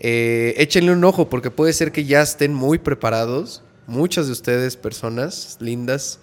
eh, échenle un ojo porque puede ser que ya estén muy preparados, muchas de ustedes, personas lindas,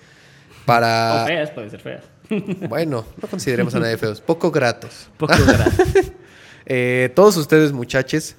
para... O feas, pueden ser feas. Bueno, no consideremos a nadie feos, poco gratos. Poco gratis. Eh, todos ustedes, muchachos,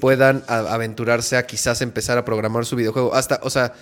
puedan a- aventurarse a quizás empezar a programar su videojuego. Hasta, o sea,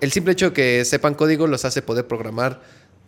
el simple hecho de que sepan código los hace poder programar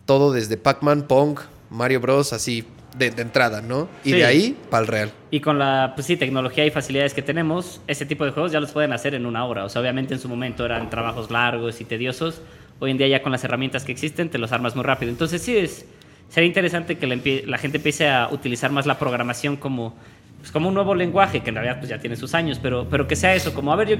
todo desde Pac-Man, Pong, Mario Bros, así de, de entrada, ¿no? Y Sí. de ahí para el real. Y con la pues sí, tecnología y facilidades que tenemos, ese tipo de juegos ya los pueden hacer en una hora. O sea, obviamente en su momento eran trabajos largos y tediosos. Hoy en día ya con las herramientas que existen te los armas muy rápido. Entonces sí, es, sería interesante que la gente empiece a utilizar más la programación como, pues, como un nuevo lenguaje, que en realidad pues, ya tiene sus años, pero, pero que sea eso, como, a ver, yo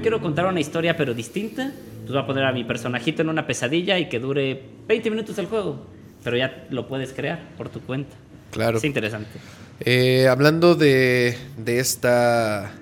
quiero contar una historia pero distinta, pues voy a poner a mi personajito en una pesadilla y que dure 20 minutos el juego. Pero ya lo puedes crear por tu cuenta. Claro. Es interesante. Eh, hablando de, de esta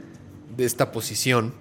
de esta posición,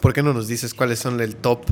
¿por qué no nos dices cuáles son el top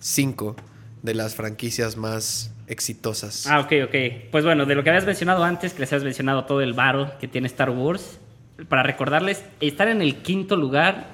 5 de las franquicias más exitosas? Ah, ok, ok. Pues bueno, de lo que habías mencionado antes, que les has mencionado todo el varo que tiene Star Wars, para recordarles, están en el quinto lugar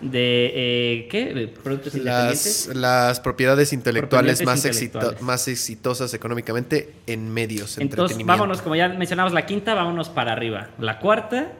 de, eh, ¿qué? Productos las, las propiedades intelectuales más, exito- intelectuales. más exitosas económicamente en medios, Entonces, vámonos, como ya mencionamos la quinta, vámonos para arriba. La cuarta,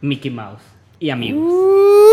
Mickey Mouse y amigos.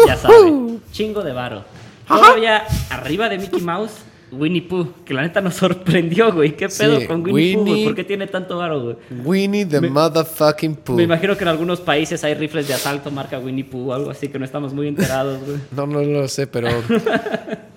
Ya saben, chingo de varo. Todavía arriba de Mickey Mouse, Winnie Pooh, que la neta nos sorprendió, güey. ¿Qué Sí, pedo con Winnie, Pooh, güey? ¿Por qué tiene tanto varo, güey? Winnie the Me- motherfucking Pooh. Me imagino que en algunos países hay rifles de asalto marca Winnie Pooh o algo así que no estamos muy enterados, güey. No, no lo sé, pero...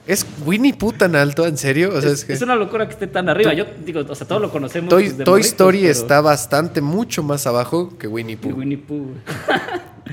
¿Es Winnie Pooh tan alto? ¿En serio? O sea, es, que Es una locura que esté tan arriba. Yo digo, o sea, todos lo conocemos. Toy, Story pero- está bastante, mucho más abajo que Winnie Pooh. Winnie Pooh.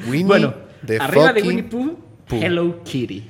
Winnie Bueno, the arriba de Winnie Pooh, Pooh. Hello Kitty.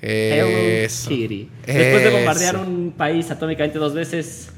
Hello Eso. Kitty. Después de bombardear Eso. un país atómicamente dos veces,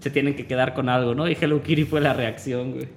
se tienen que quedar con algo, ¿no? Y Hello Kitty fue la reacción, güey.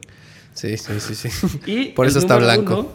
Sí, sí, sí, sí. Y Por eso está blanco.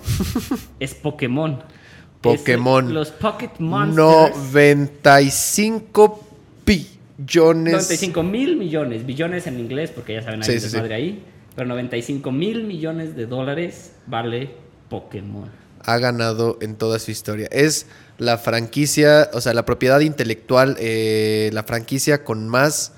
es Pokémon. Pokémon. Es los Pocket Monsters. 95 billones. 95 mil millones, billones en inglés, porque ya saben, hay Sí, sí, sí. ahí. Pero 95 mil millones de dólares vale Pokémon. Ha ganado en toda su historia. Es la franquicia, o sea, la propiedad intelectual, eh, la franquicia con más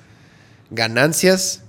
ganancias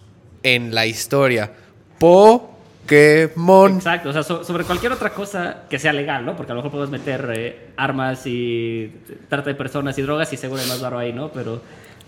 en la historia. Pokémon. Exacto, o sea, so- sobre cualquier otra cosa que sea legal, ¿no? Porque a lo mejor puedes meter eh, armas y trata de personas y drogas y seguro hay más barro ahí, ¿no? Pero,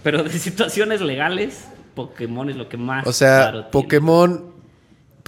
pero de situaciones legales, Pokémon es lo que más O sea. Pokémon,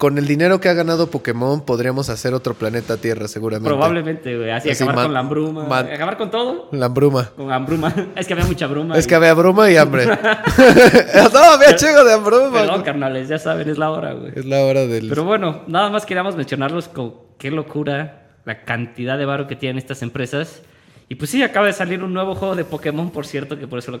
con el dinero que ha ganado Pokémon, podríamos hacer otro planeta Tierra, seguramente. Probablemente, güey. Así, Así, acabar con la hambruma. ma- acabar con todo. La bruma. Con hambruma. Es que había mucha bruma. Es y- que había bruma y hambre. no, había chingo de bruma. Perdón, carnales, ya saben, es la hora, güey. Es la hora del... Pero bueno, nada más queríamos mencionarlos con qué locura la cantidad de varo que tienen estas empresas. Y pues sí, acaba de salir un nuevo juego de Pokémon, por cierto, que por eso lo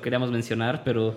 queríamos mencionar, pero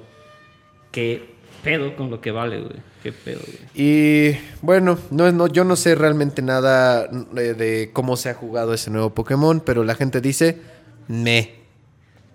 qué pedo con lo que vale, güey. Qué pedo, güey. Y bueno, no, no, yo no sé realmente nada de, de cómo se ha jugado ese nuevo Pokémon, pero la gente dice me.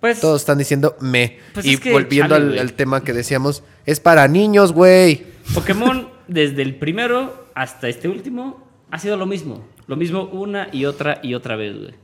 Pues Todos están diciendo me. Pues y es que, volviendo chale, al, güey. al tema que decíamos, es para niños, güey. Pokémon, desde el primero hasta este último, ha sido lo mismo. Lo mismo una y otra y otra vez, güey.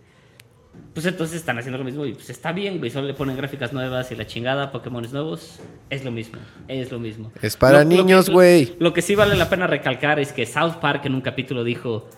Pues entonces están haciendo lo mismo y pues está bien, güey. Solo le ponen gráficas nuevas y la chingada, Pokémon nuevos. Es lo mismo, es lo mismo. Es para niños, que- güey. Lo, que sí vale la pena recalcar es que South Park en un capítulo dijo,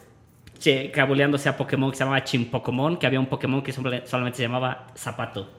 che, cabuleándose a Pokémon que se llamaba Pokémon, que había un Pokémon que solamente se llamaba Zapato.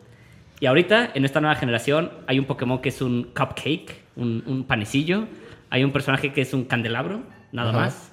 Y ahorita, en esta nueva generación, hay un Pokémon que es un cupcake, un, un panecillo. Hay un personaje que es un candelabro, nada Ajá. más.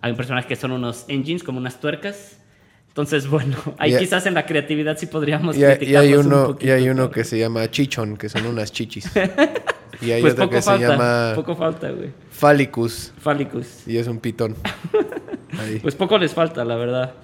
Hay un personaje que son unos engines, como unas tuercas. Entonces, bueno, ahí quizás en la creatividad sí podríamos Y hay, y hay un uno, y hay uno pero- que se llama Chichon, que son unas chichis. Y hay Pues otro que falta, se llama poco falta, güey. Phalicus. Phalicus. Y es un pitón. Ahí. Pues poco les falta, la verdad.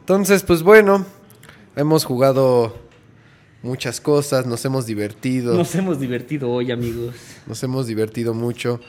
Entonces, pues bueno, hemos jugado muchas cosas, nos hemos divertido. Nos hemos divertido hoy, amigos. Nos hemos divertido mucho.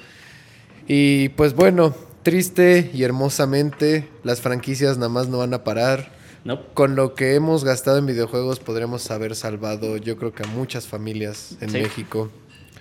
Y pues bueno, triste y hermosamente, las franquicias nada más no van a parar. No, Con lo que hemos gastado en videojuegos podremos haber salvado yo creo que a muchas familias en Sí. México.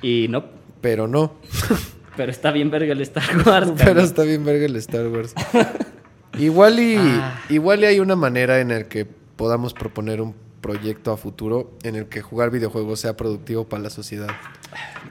y no. Pero no. Pero está bien verga el Star Wars. Pero carnal. está bien verga el Star Wars. igual y Ah. igual y hay una manera en la que podamos proponer un proyecto a futuro en el que jugar videojuegos sea productivo para la sociedad.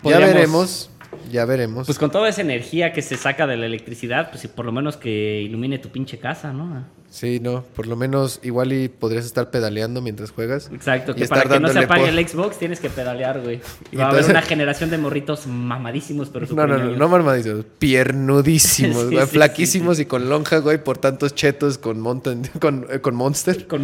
Ya veremos, ya veremos. Pues con toda esa energía que se saca de la electricidad, pues y por lo menos que ilumine tu pinche casa, ¿no? Sí, no, por lo menos igual y podrías estar pedaleando mientras juegas. Exacto, que para que no se apague el Xbox tienes que pedalear, güey. Y Va a haber una generación de morritos mamadísimos, pero No, no, no, no marmadísimos, piernudísimos, Sí, güey, sí, flaquísimos y con lonja, güey, por tantos chetos con, Mountain- con, eh, con Monster. Con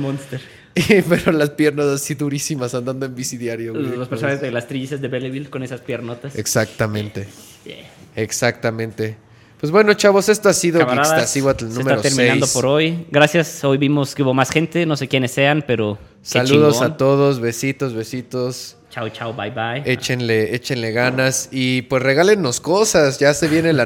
Monster. Y- pero las piernas así durísimas andando en bici diario, güey. Los personajes de las trillizas de Belleville con esas piernotas. Exactamente, Yeah. exactamente. Pues bueno, chavos, esto ha sido se número está terminando 6. por hoy. Gracias, hoy vimos que hubo más gente, no sé quiénes sean, pero Saludos chingón. a todos, besitos, besitos. Chao, chao, bye bye. Échenle, échenle ganas y pues regálennos cosas, ya se viene la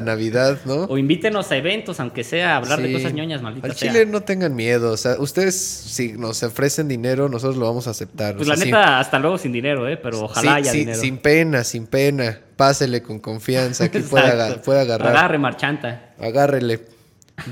Navidad, ¿no? O invítenos a eventos, aunque sea a hablar de cosas ñoñas, maldita Al sea. Chile no tengan miedo, o sea, ustedes si nos ofrecen dinero, nosotros lo vamos a aceptar. Pues o la neta, hasta luego sin dinero, ¿eh? Pero ojalá sí, haya sí, dinero. sin pena, sin pena, pásele con confianza, aga- Exacto. puede agarrar. Agarre marchanta. Agárrele.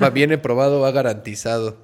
Va, viene probado, va garantizado.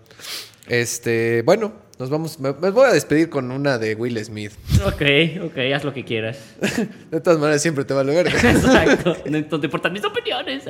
Este, bueno, nos vamos. Me, me voy a despedir con una de Will Smith. Ok, ok, haz lo que quieras. De todas maneras, siempre te va a verga. Exacto. No, te importan mis opiniones.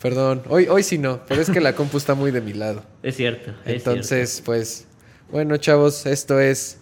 Perdón, hoy, hoy sí no, pero es que la compu está muy de mi lado. Es cierto. es Entonces, pues, bueno, chavos, esto es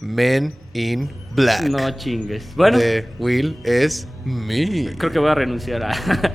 Men in Black. No chingues. Bueno, De Will es me. creo que voy a renunciar a.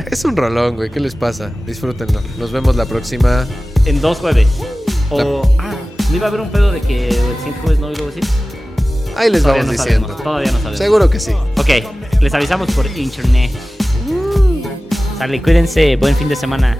Es un rolón, güey. ¿Qué les pasa? Disfrútenlo. Nos vemos la próxima. en dos jueves. O. Ah, ¿no iba a haber un pedo de que el siguiente jueves no y luego sí? Ahí les Todavía vamos no diciendo. sabemos. Todavía no sabemos. Seguro que sí. Ok, les avisamos por internet. Sale, cuídense. Buen fin de semana.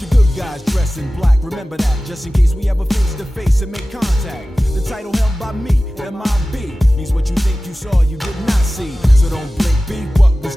The good guys dress in black. Remember Remember that, just in case we ever face to face and make contact. The title held by me, MIB, means what you think you saw, you did not see. So don't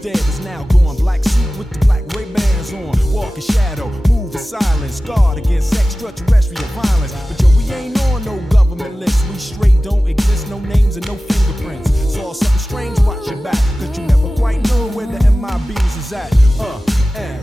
dead is now gone. Black suit with the black Ray bands on. Walk in shadow, move in silence, guard against extraterrestrial violence. But yo, we ain't on no government list. We straight don't exist, no names and no fingerprints. Saw something strange, watch your back, cause you never quite know where the MIBs is at. Uh.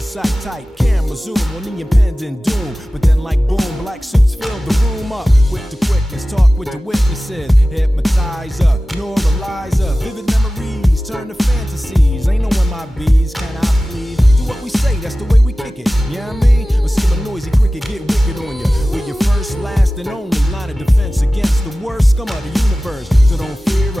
Sight tight. Camera zoom on the impending doom. But then, like boom, black suits fill the room up with the quickness. Talk with the witnesses, hypnotizer, neuralizer. Vivid memories turn to fantasies. Ain't no MIBs, can I please? Do what we say, that's the way we kick it. Yeah, I mean, or see a noisy cricket get wicked on you. We're your first, last, and only line of defense against the worst scum of the universe. So don't fear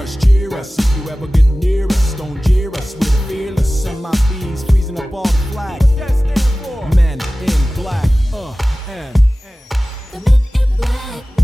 us, cheer us. If you ever get near us, don't jeer us. We're the fearless. MIBs freezing up all the flag. Men in black, uh, and. Let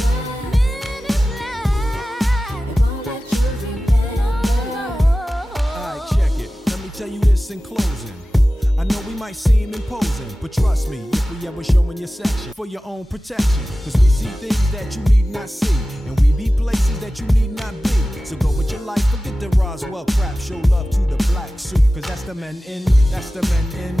for your own protection. Cause we see things that you need not see, and we be places that you need not be. So go with your life, forget the Roswell crap. Show love to the black suit, cause that's the men in, that's the men in.